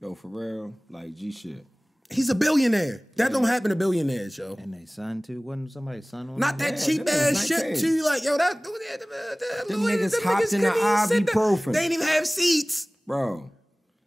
yo, for real, like G shit. He's a billionaire. That don't happen to billionaires, yo. And they son too. Wasn't somebody's son on Not there? that Yeah, cheap them ass shit too. Like, yo, that, that, that, Them Louis- niggas them hopped in the even ibuprofen. They didn't even have seats. Bro.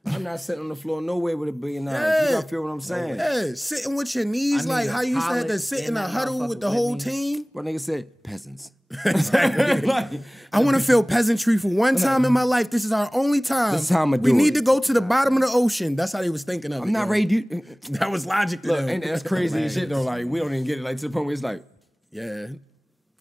I'm not sitting on the floor nowhere with a billion dollars. Yeah. You gotta feel what I'm saying. Yeah, sitting with your knees like how you used to have to sit in in a huddle with the motherfucker whole me. team. What nigga said? Peasants. I want to feel peasantry for one time in my life. This is our only time. This is how I'ma we do need it. to go to the bottom of the ocean. That's how they was thinking of it. I'm not yo. ready to That was logic to Look, them. ain't that's crazy as shit though. Like we don't even get it. Like to the point where it's like, Yeah.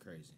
Crazy.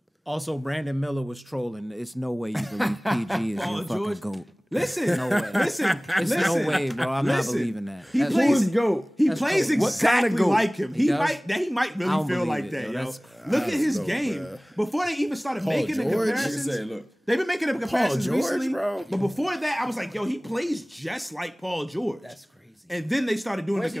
Also, Brandon Miller was trolling. It's no way you believe PG is your fucking George. goat. Listen, No way. listen, It's listen. no way, bro. I'm not believing that. He That's- plays Who's GOAT? He That's plays GOAT. What kind of exactly GOAT? like him. He, He might that he might really feel like it, that, yo. yo. Look at his dope, game. bruh. Before they even started Paul making the George? comparisons, Nigga said, look. they've been making the comparisons George, recently. bro. But before that, I was like, yo, he plays just like Paul George. That's crazy. And then they started doing Where's the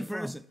comparison. from?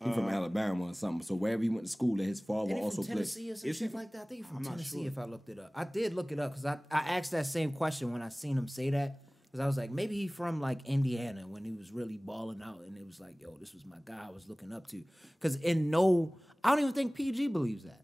Comparison. he from uh, Alabama or something. So wherever he went to school, that his father Ain't he also from played. Tennessee or some Is he from- like that? I think he's from I'm Tennessee. sure. If I looked it up, I did look it up because I, I asked that same question when I seen him say that because I was like, maybe he from like Indiana when he was really balling out, and it was like, yo, this was my guy I was looking up to. Because in no, I don't even think PG believes that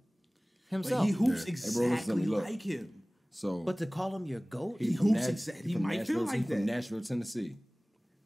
But himself. he hoops bro, exactly listen to me, like him. So but to call him your goat, He from hoops Nash- exact- he from might feel Nashville- like he from. Nashville, Tennessee.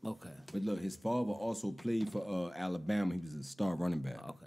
Okay, But look, his father also played for uh, Alabama. He was a star running back. okay.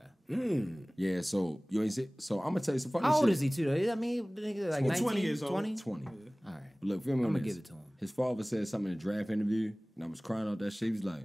Yeah, so you ain't see. So I'm gonna tell you some funny How old is he too? Though I mean, the nigga like 20 19, years old. 20? Twenty. All right, But look, feel me on I'ma this. give it to him. His father said something in a draft interview, and I was crying out that shit. He was like,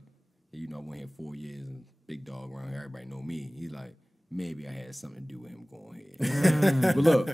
yeah, "You know, I went here four years and big dog around here. Everybody know me." He's like, "Maybe I had something to do with him going here." but look,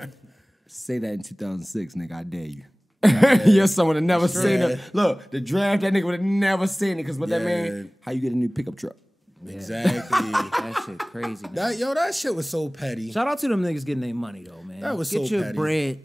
say that in 2006, nigga. I dare you. You're someone that never seen it. Look, the draft, that nigga would have never seen it. Because what that Yeah. mean? How you get a new pickup truck? Exactly. that shit crazy. Man. that yo, that shit was so petty. Shout out to them niggas getting their money though, man. That was Get so your petty. bread.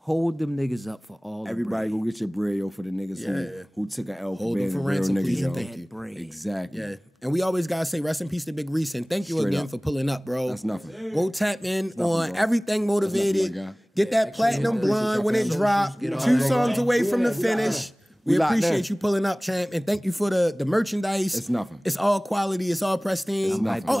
Hold them niggas up for all. the Everybody bread. go get your bread, yo, for the niggas Yeah. who, who took an L Hold for them for real ransom, niggas, please, yo. and thank you. Bread. Exactly. Yeah. And we always gotta say rest in peace to Big Reese and thank you Straight again up. for pulling up, bro. That's nothing. Go tap in on bro. everything Mxtivated. my. Get that platinum blonde when it drop. Two songs away from the finish. We We appreciate in. you pulling up, champ, and thank you for the the merchandise. It's nothing. It's all quality. It's all pristine. Oh, nothing. Oh,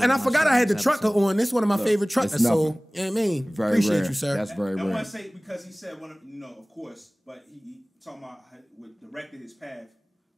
and I forgot I had the trucker episode. on. This is one of my favorite truckers. it's So, nothing. you know what I mean? Very appreciate rare. you, sir. That's very I rare. want to say because he said one of you know, of course, but he, he talking about how, what directed his path.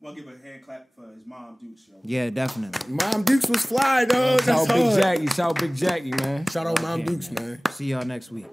Want to give a hand clap for his mom, Dukes, yo. Yeah, definitely. Mom Dukes was fly, dog. Shout out Big hard. Jackie. Shout out Big Jackie, man. Shout out Mom Yeah, Dukes, man. See y'all next week.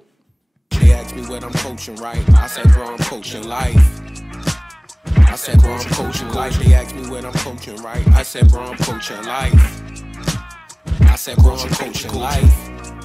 They asked me what I'm coaching, right? I said, bro, I'm coaching life. I said, bro, I'm coaching life. They asked me when I'm coaching, right? I said, bro, I'm coaching life. I said, bro, I'm coaching life.